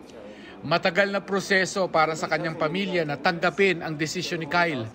Matagal na proseso para sa kanyang pamilya na tanggapin ang desisyon ni Kyle.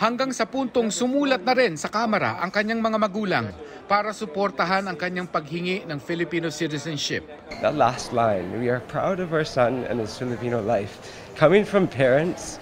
Hanggang sa puntong sumulat na rin sa kamera ang kanyang mga magulang para suportahan ang kanyang paghingi ng Filipino citizenship. That last line, we are proud of our son and his Filipino life, coming from parents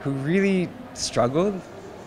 who really struggled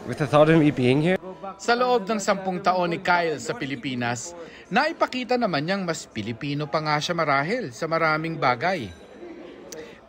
with the thought of me being here. Sa loob ng sampung taon ni Kyle sa Pilipinas, naipakita naman niyang mas Pilipino pa nga siya marahil sa maraming bagay.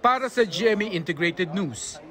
Para sa GMA Integrated News,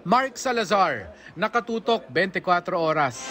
Mark Salazar, nakatutok 24 oras.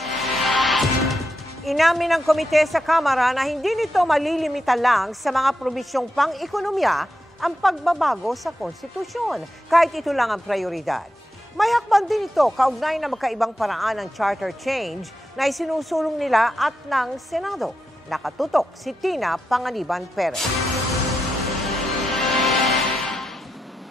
Inamin ng komite sa Kamara na hindi nito malilimita lang sa mga probisyong pang-ekonomiya ang pagbabago sa konstitusyon, kahit ito lang ang prioridad. May hakbang din ito kaugnay na magkaibang paraan ng charter change na isinusulong nila at ng Senado. Nakatutok si Tina Panganiban Perez.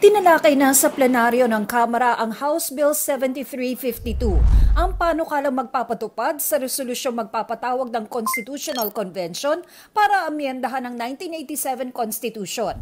Tinalakay na sa plenaryo ng Kamara ang House Bill 7352, ang panukalang magpapatupad sa resolusyong magpapatawag ng Constitutional Convention para amyendahan ang 1987 Constitution.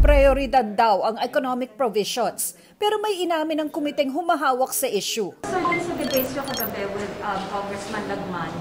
Prioridad daw ang economic provisions, pero may inamin ng kumiteng humahawak sa issue. So dun sa debate nyo kagabi with um, Congressman Lagman,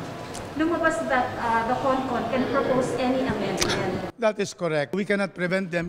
lumabas that uh, the CONCON can propose any amendment. That is correct. We cannot prevent them.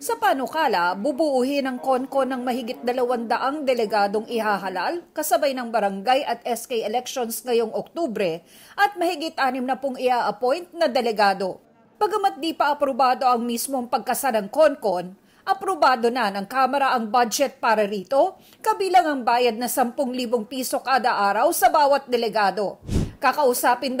Sa panukala, bubuuhin ng KONCO ng mahigit dalawandaang delegadong ihahalal kasabay ng barangay at SK elections ngayong Oktubre at mahigit anim na pong ia-appoint na delegado. Bagamat di pa aprobado ang mismong pagkasa ng KONCON, aprobado na ng Kamara ang budget para rito, kabilang ang bayad na 10,000 piso kada araw sa bawat delegado. Kakausapin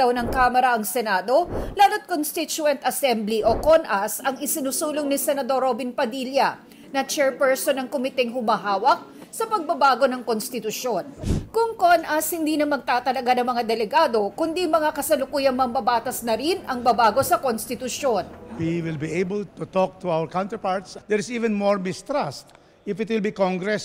daw ng Kamara ang Senado, lalo't Constituent Assembly o CONAS ang isinusulong ni Senador Robin Padilla na chairperson ng komiteng humahawak sa pagbabago ng konstitusyon. Kung CONAS hindi na magtatalaga ng mga delegado, kundi mga kasalukuyang mambabatas na rin ang babago sa konstitusyon. We will be able to talk to our counterparts. There is even more mistrust if it will be Congress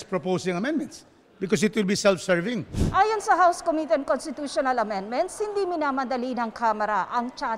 proposing amendments because it will be self-serving. Ayon sa House Committee on Constitutional Amendments, hindi minamadali ng Kamara ang tsa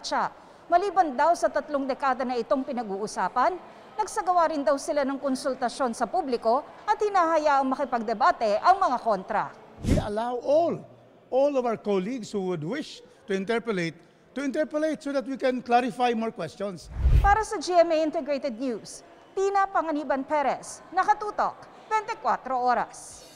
Maliban daw sa tatlong dekada na itong pinag-uusapan, nagsagawa rin daw sila ng konsultasyon sa publiko at hinahayaang makipagdebate ang mga kontra. We allow all, all of our colleagues who would wish to interpolate, to interpolate so that we can clarify more questions. Para sa GMA Integrated News, Tina Panganiban Perez, nakatutok, 24 oras.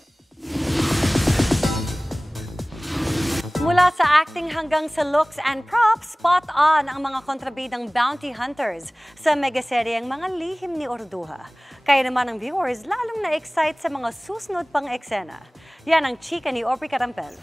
Mula sa acting hanggang sa looks and props, spot on ang mga kontrabidang bounty hunters sa megaseryeng mga lihim ni Orduha. Kaya naman ang viewers lalong na-excite sa mga susunod pang eksena. Yan ang chika ni Aubrey Carampel.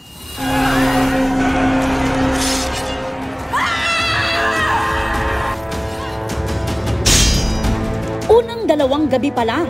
Unang dalawang gabi pa lang,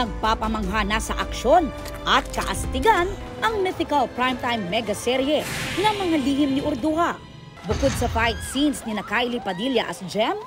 nagpapamangha na sa aksyon at kaastigan ang mythical primetime mega serye ng mga lihim ni Urduha. Bukod sa fight scenes ni Kylie Padilla as Gem,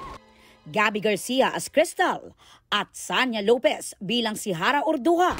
Gabby Garcia as Crystal, at Sanya Lopez bilang si Hara Urduha.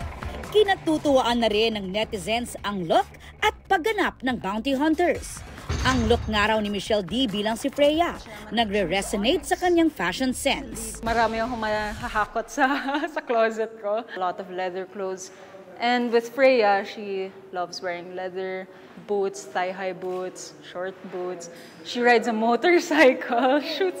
Kinatutuwaan na rin ng netizens ang look at pagganap ng bounty hunters. Ang look nga raw ni Michelle D bilang si Freya, nagre-resonate sa kanyang fashion sense. Marami akong mahahakot sa, sa closet ko. A lot of leather clothes. And with Freya, she loves wearing leather boots, thigh-high boots, short boots. She rides a motorcycle, shoots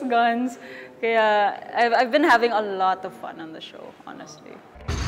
guns. Kaya I've, I've been having a lot of fun on the show, honestly.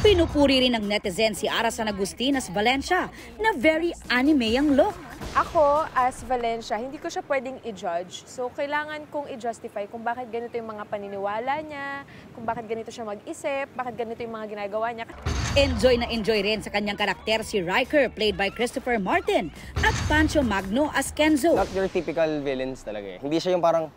Pinupuri rin ng netizen si Ara San Agustin as Valencia na very anime ang look. Ako, as Valencia, hindi ko siya pwedeng i-judge. So, kailangan kong i-justify kung bakit ganito yung mga paniniwala niya, kung bakit ganito siya mag-isip, bakit ganito yung mga ginagawa niya. Enjoy na enjoy rin sa kanyang karakter si Riker played by Christopher Martin at Pancho Magno as Kenzo. Not your typical villains talaga eh. Hindi siya yung parang,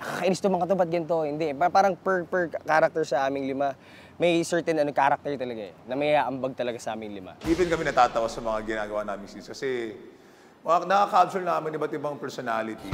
kakainis to mga to, ba't ganito? Hindi. Parang per, per character sa aming lima, may certain ano, character talaga eh, na may aambag talaga sa aming lima. Even kami natatawa sa mga ginagawa namin scenes kasi nakaka-capture namin iba't ibang personality.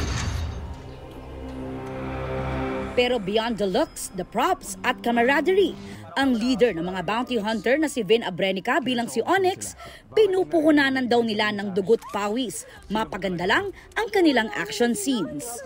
Pero beyond the looks, the props at camaraderie, ang leader ng mga bounty hunter na si Vin Abrenica bilang si Onyx, pinupuhunanan daw nila ng dugot pawis. Mapaganda lang ang kanilang action scenes.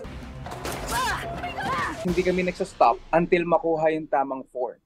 Hindi kami nagsastop until makuha yung tamang form.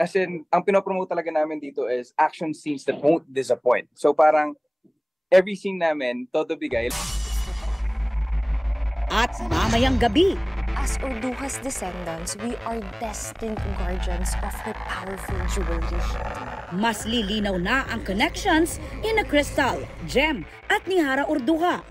As in, ang pinopromote talaga namin dito is action scenes that won't disappoint. So parang every scene namin, todo bigay. At mamayang gabi, As Urduha's descendants, we are destined guardians of her powerful jewelry. mas lilinaw na ang connections ina Crystal, Gem at ni Hara Urduha.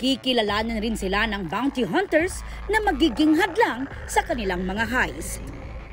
Kikilalanin rin sila ng bounty hunters na magiging hadlang sa kanilang mga heist.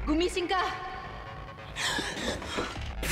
Gumising ka!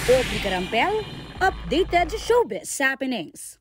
Audrey Carampel, updated showbiz happenings.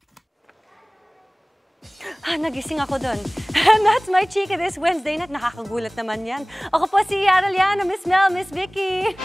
Ah, nagising ako doon. And that's my chika this Wednesday night. Nakakagulat naman yan. Ako po si Yara Liano, Miss Mel, Miss Vicky.